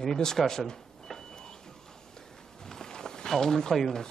Any discussion? Alderman Clayunas.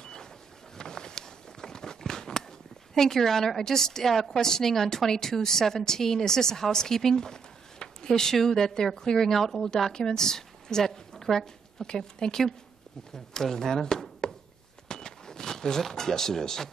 Thank you, Your Honor. I just uh, questioning on 2217, is this a housekeeping issue that they're clearing out old documents? Is that correct? Okay, thank you. Okay. President Hanna? Is it? Yes, it is. Is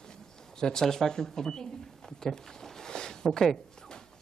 that satisfactory? Alderman? Okay. Okay.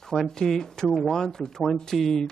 22-1 through 20,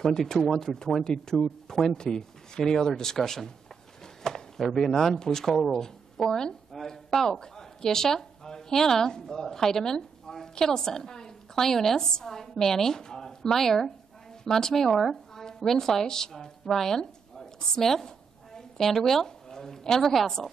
22-1 through 22-20. Any other discussion? There being none, please call the roll. Boren. Bauk. Gisha. Hannah. Aye. Heidemann. Aye. Kittleson. Aye. Clayunas. Manny. Aye. Meyer. Aye. Montemayor. Aye. Rindfleisch. Ryan. Aye. Smith. Aye. Vanderweel. And Verhasselt.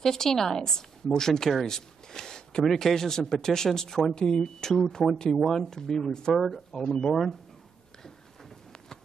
15 ayes. Motion carries. Communications and petitions, 2221 to be referred. Alderman Boren.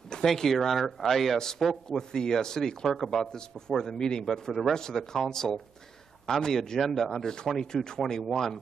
Thank you, Your Honor. I uh, spoke with the uh, city clerk about this before the meeting, but for the rest of the council, on the agenda under 2221,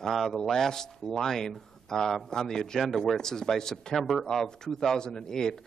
uh, the last line uh, on the agenda where it says by September of 2008,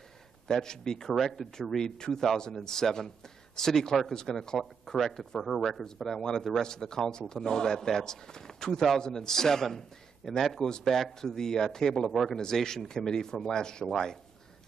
that should be corrected to read 2007. City clerk is going to correct it for her records, but I wanted the rest of the council to know that that's 2007, and that goes back to the uh, Table of Organization Committee from last July.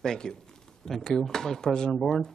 Thank you. Thank you, Vice President Boren.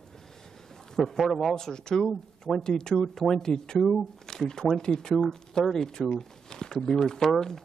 Report of Officers 2, 2222 through 2232 to be referred.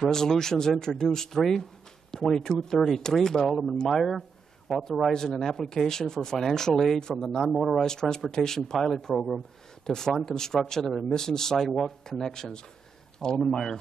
Resolutions introduced 3, 2233 by Alderman Meyer, authorizing an application for financial aid from the Non-Motorized Transportation Pilot Program to fund construction of a missing sidewalk connections. Alderman Meyer.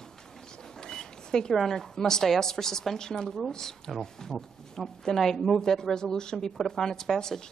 Thank you, Your Honor. Must I ask for suspension of the rules? I don't, no. No. Then I move that the resolution be put upon its passage.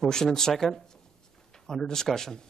Motion and second. Under discussion.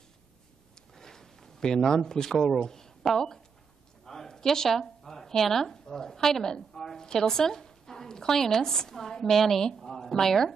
Being none, please call the roll. Bauk. Gisha. Hannah. Heidemann. Kittleson. Clayunas. Manny. Meyer.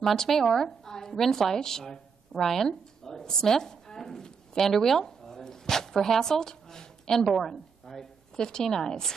Montemayor. Rindfleisch. Ryan. Smith. Vanderweel. Verhasselt. And Boren. 15 ayes.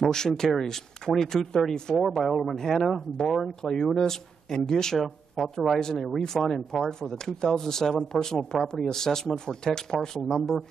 Motion carries. 2234 by Alderman Hanna, Boren, Clayunas, and Gisha, authorizing a refund in part for the 2007 personal property assessment for text parcel number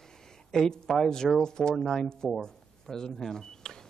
850494. President Hanna.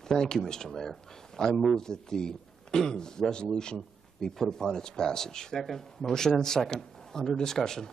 Thank you, Mr. Mayor. I move that the resolution be put upon its passage. Second. Motion and second. Under discussion.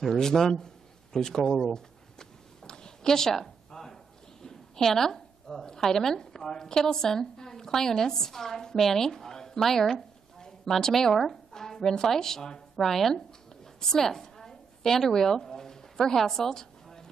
There is none. Please call the roll. Gisha. Hannah. Aye. Heidemann. Aye. Kittleson. Clayunas. Manny. Aye. Meyer. Aye. Montemayor. Aye. Rindfleisch. Ryan. Smith. Aye. Vanderweel. Verhasselt.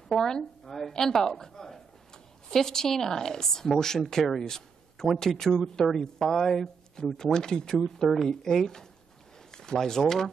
Boren. And Bauk. 15 ayes. Motion carries. 2235 through 2238 lies over.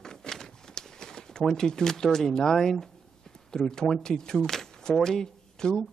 2239 through 2242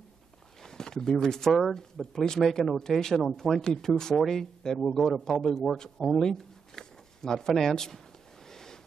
to be referred, but please make a notation on 2240 that will go to Public Works only, not Finance.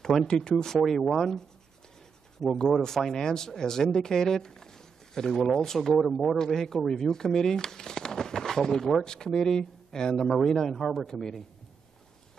2241 will go to Finance as indicated, but it will also go to Motor Vehicle Review Committee, Public Works Committee, and the Marina and Harbor Committee.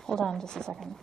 Hold on just a second.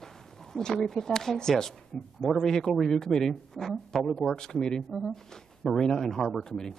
Would you repeat that, please? Yes, Motor Vehicle Review Committee, Mhm. Public Works Committee, Mhm. Marina and Harbor Committee.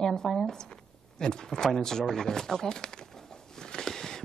And finance? And Finance is already there. Okay.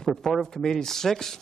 Report of Committee 6,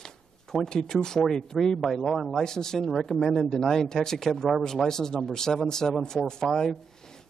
2243, by law and licensing, recommending denying taxi cab driver's license number 7745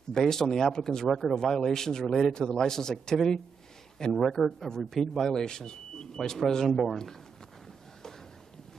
based on the applicant's record of violations related to the license activity and record of repeat violations. Vice President Boren.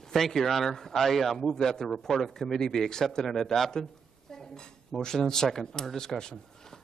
Thank you, Your Honor. I uh, move that the report of committee be accepted and adopted. Motion and second. Under discussion.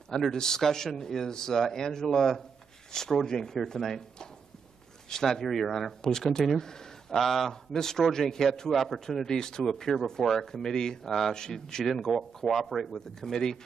Under discussion is uh, Angela Strojink here tonight. She's not here, Your Honor. Please continue. Uh, Ms. Strojink had two opportunities to appear before our committee. Uh, She she didn't go- cooperate with the committee,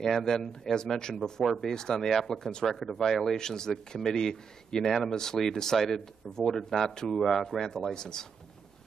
and then, as mentioned before, based on the applicant's record of violations, the committee unanimously decided, or voted not to uh, grant the license.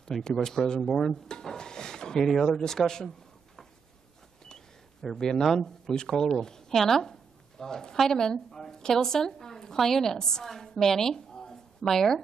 Thank you, Vice President Boren. Any other discussion? There being none, please call the roll. Hannah? Heidemann? Kittleson? Clayunas? Manny? Meyer?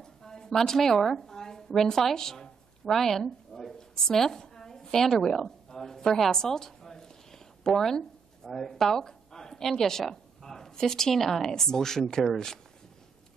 Montemayor? Rindfleisch? Ryan? Smith? Vanderweel? Verhasselt? Boren? Bauk? And Gisha? 15 ayes. Motion carries.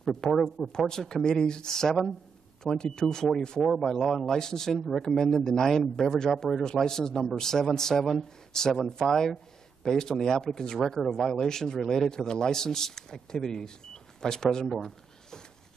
Report of, reports of committees 7, 2244 by law and licensing, recommending denying beverage operator's license number 7775 based on the applicant's record of violations related to the licensed activities. Vice President Boren.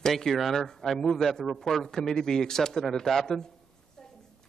Thank you, Your Honor. I move that the report of committee be accepted and adopted.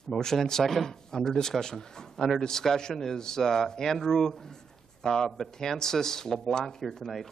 Motion and second. Under discussion. Under discussion is uh, Andrew uh, Batansis LeBlanc here tonight.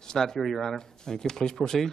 He's not here, Your Honor. Thank you. Please proceed.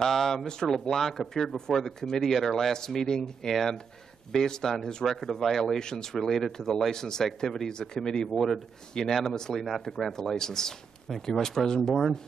Uh, Mr. LeBlanc appeared before the committee at our last meeting, and based on his record of violations related to the license activities, the committee voted unanimously not to grant the license. Thank you, Vice President Boren.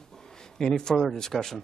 Any further discussion?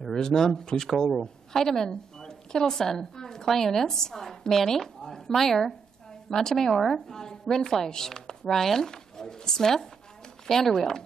There is none. Please call the roll. Heidemann. Kittleson. Clayunas. Manny. Meyer. Montemayor. Rindfleisch. Ryan. Smith. Vanderweel.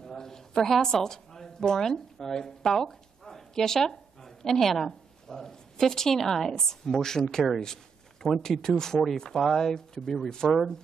Verhasselt. Boren. Bauk. Gisha. And Hannah. 15 ayes. Motion carries. 2245 to be referred.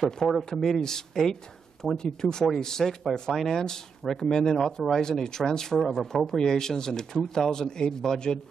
Report of Committees 8, 2246 by Finance, recommending authorizing a transfer of appropriations in the 2008 budget,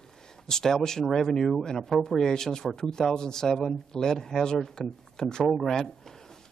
establishing revenue and appropriations for 2007 lead hazard con- control grant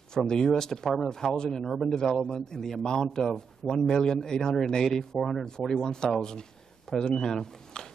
from the U.S. Department of Housing and Urban Development in the amount of $1,880,441,000. President Hannah.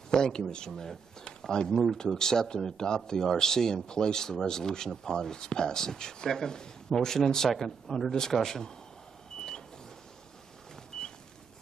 Thank you, Mr. Mayor. I move to accept and adopt the RC and place the resolution upon its passage. Second. Motion and second, under discussion.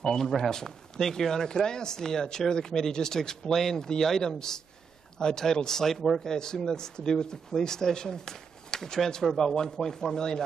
Alderman Verhasselt. Thank you, Your Honor. Could I ask the uh, chair of the committee just to explain the items uh, titled site work? I assume that's to do with the police station, the transfer about $1.4 million.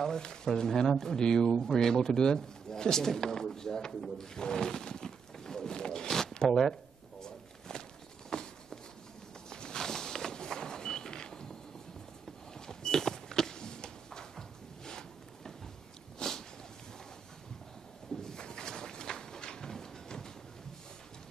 President Hannah, do you, were you able to do that? Just to, remember exactly what it was. Paulette?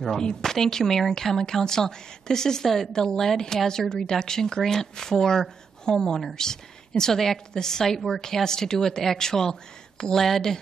You're on. Thank you, Mayor and Common Council. This is the, the lead hazard reduction grant for homeowners. And so the, act, the site work has to do with the actual lead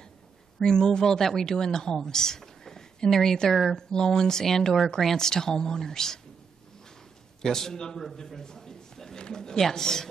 removal that we do in the homes. And they're either loans and or grants to homeowners. Yes? a number of different sites that make up Yes.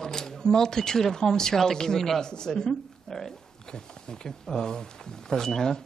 Multitude of homes throughout the community. across the city. Mhm. All right. Okay, thank you. Uh, President Hannah?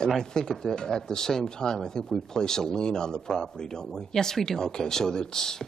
And I think at the, at the same time, I think we place a lien on the property, don't we? Yes, we do. Okay, so that's,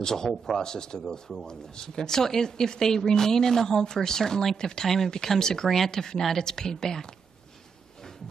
there's a whole process to go through on this. Okay. So if, if they remain in the home for a certain length of time, it becomes a grant. If not, it's paid back.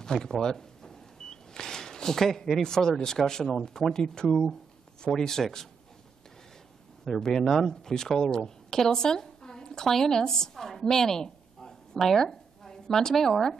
Thank you, Paulette. Okay, any further discussion on 2246? There being none, please call the roll. Kittleson. Clayunas. Manny. Meyer. Montemayor.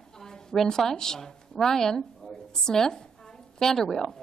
Rindfleisch. Ryan. Smith. Vanderweel.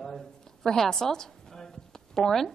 Verhasselt. Boren.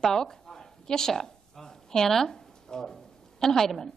Bauk. Gisha. Hannah. And Heidemann.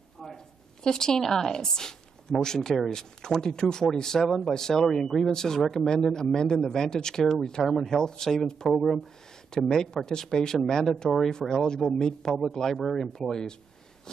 15 ayes. Motion carries. 2247 by Salary and Grievances recommending amending the Vantage Care Retirement Health Savings Program to make participation mandatory for eligible Mead Public Library employees.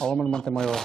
Alderman Montemayor.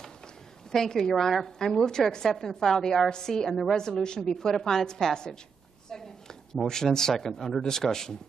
Thank you, Your Honor. I move to accept and file the RC and the resolution be put upon its passage. Motion and second, under discussion.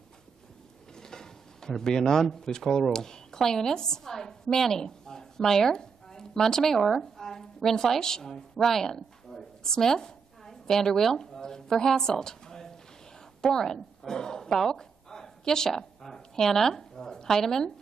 There being none, please call the roll. Clayunas. Manny. Meyer. Montemayor. Rindfleisch. Ryan. Smith. Vanderweel. Verhasselt. Boren. Bauk. Gisha. Hannah. Heidemann.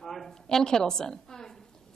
And Kittleson.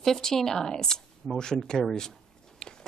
15 ayes. Motion carries.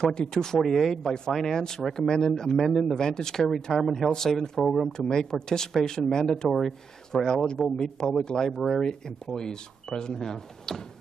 2248 by Finance recommending amending the Vantage Care Retirement Health Savings Program to make participation mandatory for eligible Mead Public Library employees. President Hannah.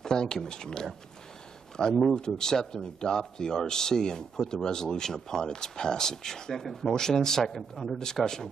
Thank you, Mr. Mayor. I move to accept and adopt the RC and put the resolution upon its passage. Second. Motion and second, under discussion.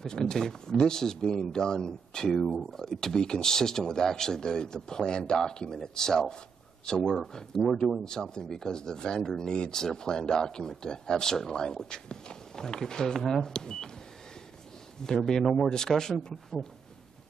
Please continue. This is being done to, to be consistent with actually the, the plan document itself. So we're, we're doing something because the vendor needs their plan document to have certain language. Thank you, President Hannah. There being no more discussion, oh,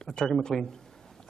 Attorney McLean.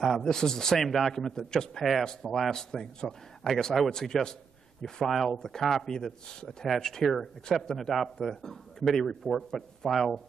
Uh, This is the same document that just passed, the last thing. So I guess I would suggest you file the copy that's attached here, accept and adopt the committee report, but file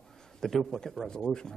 the duplicate resolution.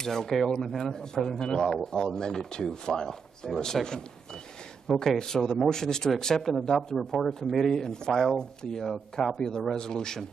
Is that okay, Alderman Hannah, uh, President Hannah? Well, I'll I'll amend it to file resolution. Second. Okay, so the motion is to accept and adopt the reporter committee and file the uh, copy of the resolution.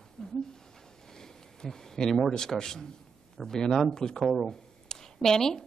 Okay. Any more discussion? There being none, please call roll. Manny.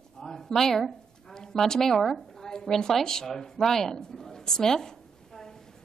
Meyer. Montemayor. Rindfleisch. Ryan. Smith.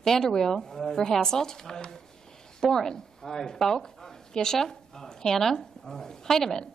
Vanderweel. Verhasselt. Boren. Bauk. Gisha. Hannah. Heidemann.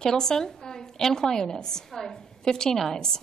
Kittleson. And Clayunas. 15 ayes.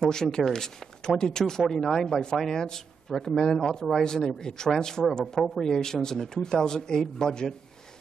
Motion carries. 2249 by Finance, recommending authorizing a, a transfer of appropriations in the 2008 budget,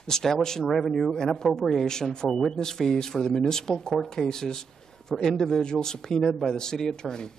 establishing revenue and appropriation for witness fees for the municipal court cases for individuals subpoenaed by the city attorney.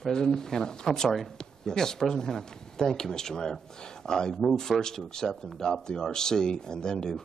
President Hannah, I'm sorry. Yes. President Hannah. Thank you, Mr. Mayor. I move first to accept and adopt the RC and then to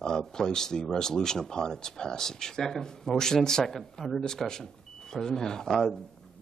uh, place the resolution upon its passage. Second. Motion and second, under discussion. President Hannah. Uh,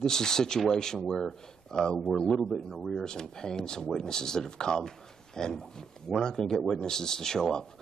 This is a situation where uh, we're a little bit in arrears in paying some witnesses that have come, and we're not going to get witnesses to show up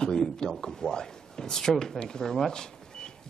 if we don't comply. It's true. Thank you very much.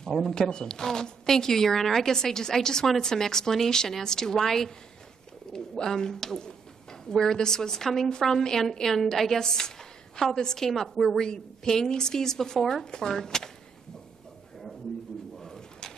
Alderman Kittleson. Oh, thank you, Your Honor. I guess I just, I just wanted some explanation as to why, um, where this was coming from, and, and I guess how this came up. Were we paying these fees before, or?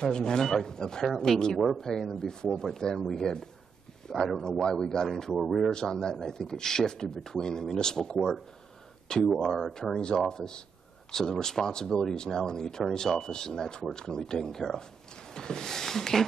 President Hannah. Apparently, Thank we you. were paying them before, but then we had, I don't know why we got into arrears on that, and I think it shifted between the municipal court to our attorney's office. So the responsibility is now in the attorney's office, and that's where it's going to be taken care of. Okay.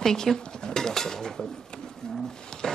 Thank you. Address it a little bit.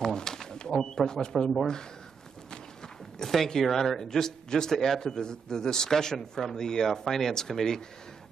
Hold on. Oh, Vice President Boren? Thank you, Your Honor. And just, just to add to the, the discussion from the uh, Finance Committee,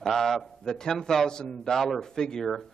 uh, the $10,000 figure,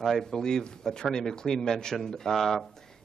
I believe Attorney McLean mentioned, uh,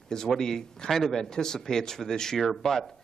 is what he kind of anticipates for this year, but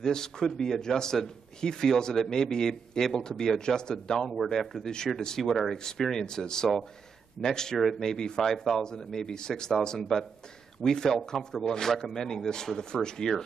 this could be adjusted. He feels that it may be able to be adjusted downward after this year to see what our experience is. So next year it may be 5,000, it may be 6,000, but we felt comfortable in recommending this for the first year.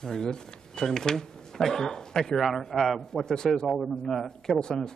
Very good. Attorney McLean? Thank you, thank you, Your Honor. Uh, What this is, Alderman uh, Kittleson, is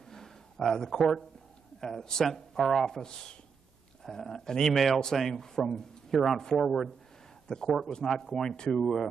the court uh, sent our office uh, an email saying from here on forward, the court was not going to uh,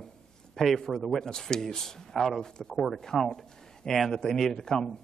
pay for the witness fees out of the court account, and that they needed to come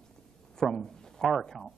from our account.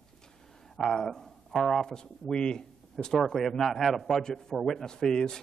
Uh, Our office, we historically have not had a budget for witness fees.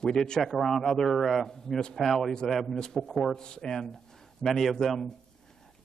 We did check around other uh, municipalities that have municipal courts, and many of them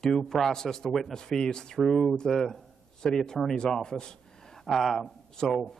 do process the witness fees through the city attorney's office. Uh, So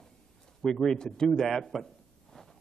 we agreed to do that, but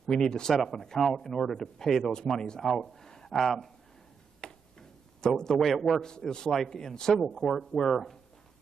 we need to set up an account in order to pay those monies out. Um, the, the way it works is like in civil court where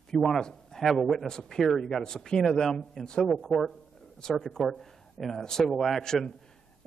if you want to have a witness appear, you got to subpoena them in civil court, circuit court, in a civil action.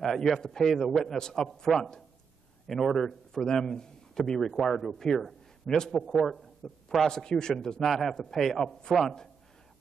Uh, you have to pay the witness up front in order for them to be required to appear. Municipal court, the prosecution does not have to pay up front,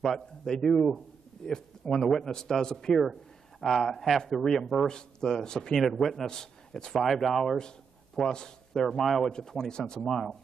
but they do, if when the witness does appear, uh, have to reimburse the subpoenaed witness. It's $5 plus their mileage at 20 cents a mile.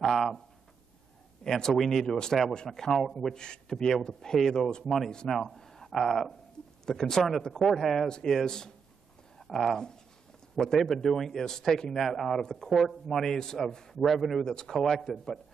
Uh, and so we need to establish an account in which to be able to pay those monies. Now, uh, the concern that the court has is uh, what they've been doing is taking that out of the court monies of revenue that's collected. But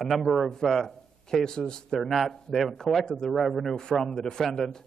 a number of uh, cases, they're not, they haven't collected the revenue from the defendant,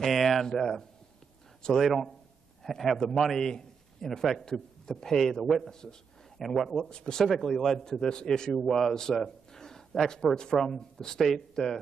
and uh, so they don't ha- have the money, in effect, to, to pay the witnesses. And what specifically led to this issue was uh, experts from the state uh,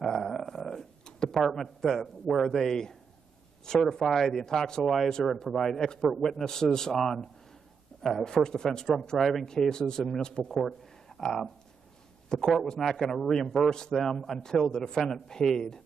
uh, department uh, where they certify the Intoxilyzer and provide expert witnesses on first offense drunk driving cases in municipal court. Uh, the court was not going to reimburse them until the defendant paid.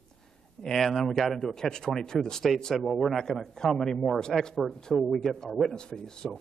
And then we got into a catch 22. The state said, well, we're not going to come anymore as expert until we get our witness fees. So,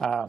uh,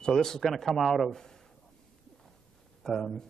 so this is going to come out of um,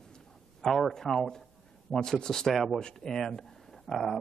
our account once it's established. And uh,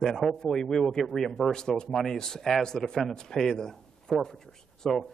then hopefully we will get reimbursed those monies as the defendants pay the forfeitures. So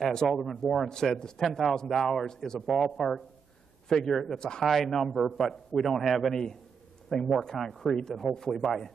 as Alderman Warren said, this $10,000 is a ballpark figure. That's a high number, but we don't have anything more concrete. And hopefully by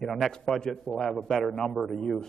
you know, next budget, we'll have a better number to use.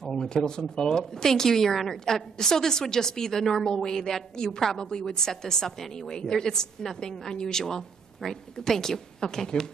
Alderman Kittleson, follow up? Thank you, Your Honor. Uh, So this would just be the normal way that you probably would set this up anyway. There- It's nothing unusual, right? Thank you. Okay. Thank you.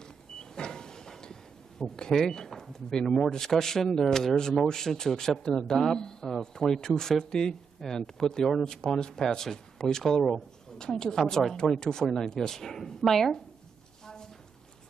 Okay, there being no more discussion, there, there's a motion to accept and adopt of 2250 and to put the ordinance upon its passage. Please call the roll. I'm sorry, 2249, yes. Meyer.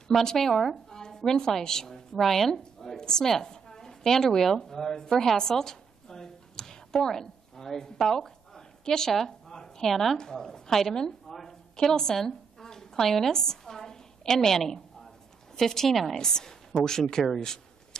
Montemayor. Rindfleisch. Ryan. Smith. Vanderweel. Verhasselt. Boren. Bauk. Gisha. Hannah. Heidemann. Kittleson. Clyunas. And Manny. 15 ayes. Motion carries.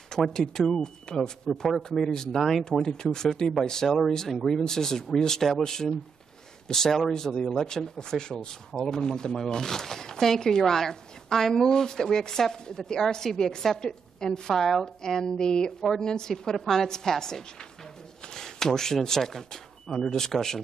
22 of report of committees 9, 2250 by salaries and grievances is reestablishing the salaries of the election officials. Alderman Montemayor. Thank you, Your Honor. I move that we accept, that the RC be accepted and filed, and the ordinance be put upon its passage. Motion and second. Under discussion.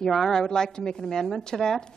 Your Honor, I would like to make an amendment to that.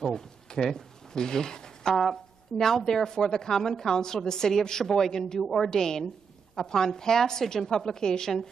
Okay, please do. Uh, Now therefore, the Common Council of the City of Sheboygan do ordain, upon passage and publication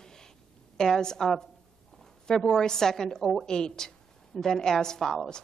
as of February 2nd, 08, and then as follows.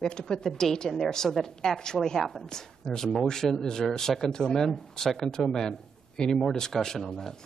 We have to put the date in there so that it actually happens. There's a motion. Is there a second to amend? Second to amend. Any more discussion on that?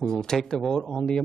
We will take the vote on the,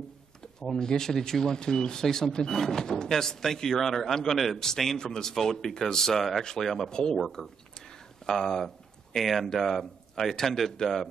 Alderman Gisha, did you want to say something? Yes, thank you, Your Honor. I'm going to abstain from this vote because uh, actually I'm a poll worker. Uh, and uh, I attended uh,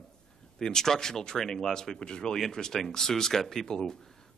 the instructional training last week, which is really interesting. Sue's got people who've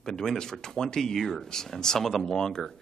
been doing this for 20 years, and some of them longer.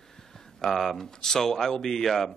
Um, so I will be uh,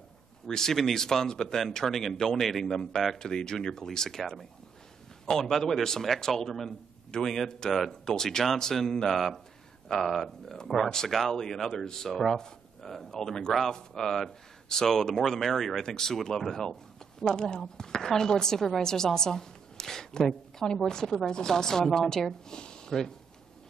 receiving these funds, but then turning and donating them back to the Junior Police Academy. Oh, and by the way, there's some ex-aldermen doing it, uh, Dulcie Johnson, uh, uh, Mark Segali, and others. So, Graf. Uh, Alderman Graf. Uh, so the more the merrier. I think Sue would love to help. Love the help. County Board Supervisors also. Thank, County Board Supervisors also have Okay. volunteered. great.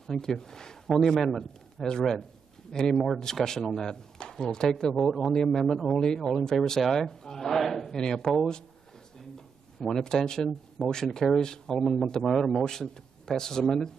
Thank you. On the amendment, as read, any more discussion on that? We'll take the vote on the amendment only. All in favor, say aye. Aye. Any opposed? One abstention. Motion carries. Alderman Montemayor, motion to pass as amended.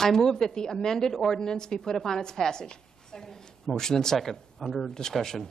I move that the amended ordinance be put upon its passage. Second. Motion and second. Under discussion.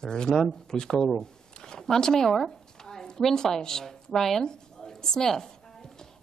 There is none. Please call the roll. Montemayor. Aye. Rindfleisch. Ryan. Smith.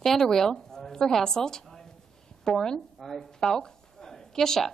Vanderweel. Verhasselt. Boren. Bauk. Gisha.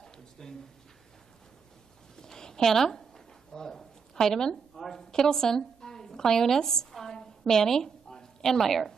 Hannah. Heidemann. Kittleson. Clyunas. Manny. And Meyer.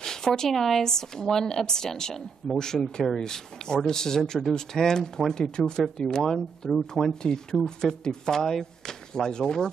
14 ayes, one abstention. Motion carries. Ordinance is introduced 10, 2251 through 2255 lies over.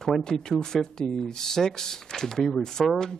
2256 to be referred.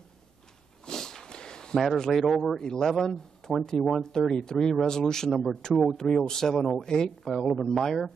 Matters laid over 11, 2133, resolution number 2030708 by Alderman Meyer,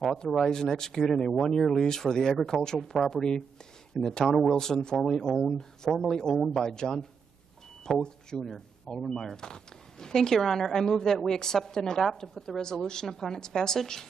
authorizing and executing a one-year lease for the agricultural property in the town of Wilson, formerly owned, formerly owned by John Poth Jr. Alderman Meyer. Thank you, Your Honor. I move that we accept and adopt and put the resolution upon its passage.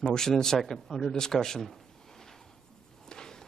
Motion and second. Under discussion.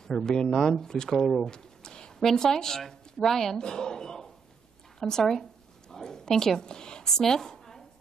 There being none, please call the roll. Rindfleisch? Ryan? I'm sorry? Thank you. Smith?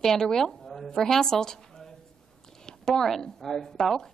Vanderweel? Verhasselt? Boren? Bauk?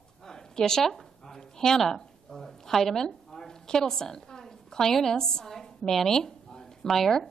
Gisha? Hannah? Heidemann? Kittleson? Clayunas? Manny? Meyer?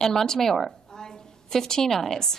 And Montemayor? 15 ayes.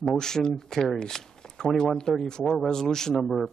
Motion carries. 2134, resolution number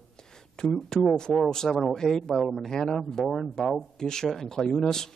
2040708 by Alderman Hannah, Boren, Bauk, Gisha, and Clayunas,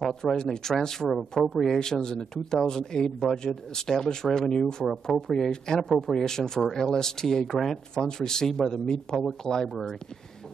authorizing a transfer of appropriations in the 2008 budget, established revenue for appropriation, and appropriation for LSTA grant funds received by the Mead Public Library.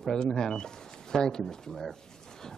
President Hannah. Thank you, Mr. Mayor.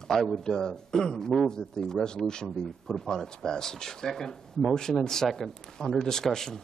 I would uh, move that the resolution be put upon its passage. Second. Motion and second. Under discussion.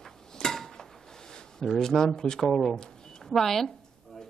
There is none. Please call the roll. Ryan?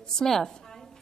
Smith?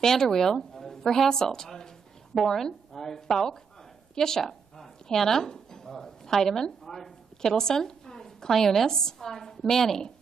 Vanderweel? Verhasselt? Boren? Bauk? Gisha? Hannah? Heidemann? Kittleson? Clayunas? Manny?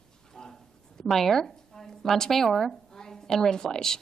Meyer? Montemayor? And Rindfleisch?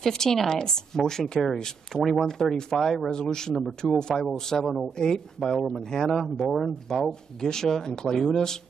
15 ayes. Motion carries. 2135, resolution number 2050708 by Alderman Hannah, Boren, Bauk, Gisha, and Clayunas,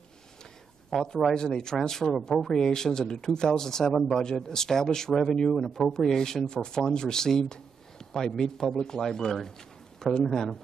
authorizing a transfer of appropriations in the 2007 budget, established revenue and appropriation for funds received by Mead Public Library. President Hannah.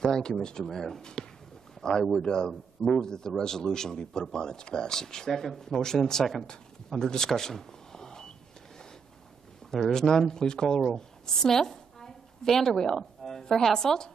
Thank you, Mr. Mayor. I would uh, move that the resolution be put upon its passage. Second. Motion and second. Under discussion. There is none. Please call the roll. Smith? Vanderweel? Verhasselt?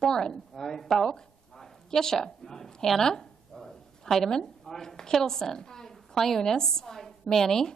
Boren? Bauk? Gisha? Hannah? Heidemann? Kittleson? Clayunas? Manny?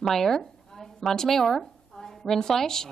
Meyer? Montemayor? Rindfleisch?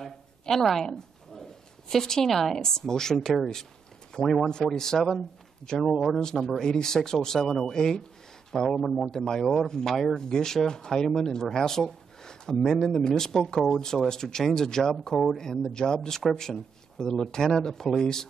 And Ryan? 15 ayes. Motion carries. 2147, General Ordinance Number 860708 by Alderman Montemayor, Meyer, Gisha, Heidemann, and Verhasselt, amending the municipal code so as to change the job code and the job description for the Lieutenant of Police,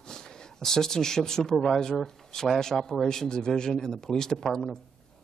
Assistant Shift Supervisor slash Operations Division in the Police Department of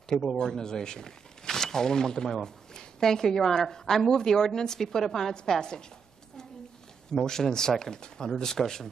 Table of Organization. Alderman Montemayor. Thank you, Your Honor. I move the ordinance be put upon its passage. Motion and second. Under discussion.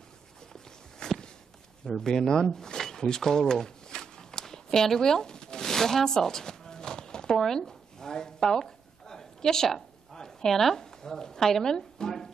There being none, please call the roll. Vanderweel? Verhasselt? Boren? Bauk? Gisha? Hannah? Heidemann?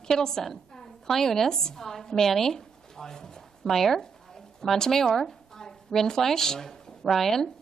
Kittleson? Clayunas? Manny? Meyer? Montemayor? Rindfleisch? Ryan?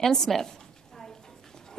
And Smith?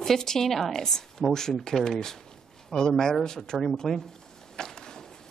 15 ayes. Motion carries. Other matters, Attorney McLean?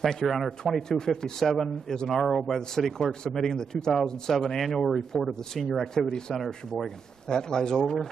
Thank you, Your Honor. 2257 is an RO by the city clerk submitting the 2007 annual report of the Senior Activity Center of Sheboygan. That lies over.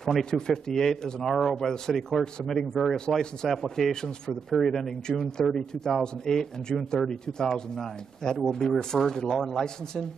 2258 is an RO by the city clerk submitting various license applications for the period ending June 30, 2008 and June 30, 2009. That will be referred to law and licensing.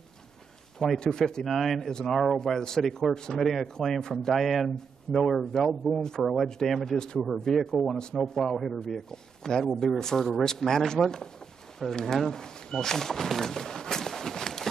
2259 is an RO by the city clerk submitting a claim from Diane Miller Veldboom for alleged damages to her vehicle when a snowplow hit her vehicle. That will be referred to risk management. President Hannah, motion.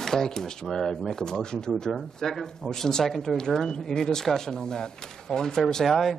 Thank you, Mr. Mayor. I'd make a motion to adjourn. Second. Motion second to adjourn. Any discussion on that? All in favor say aye.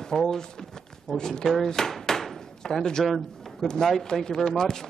Opposed? Motion carries. Stand adjourned. Good night. Thank you very much.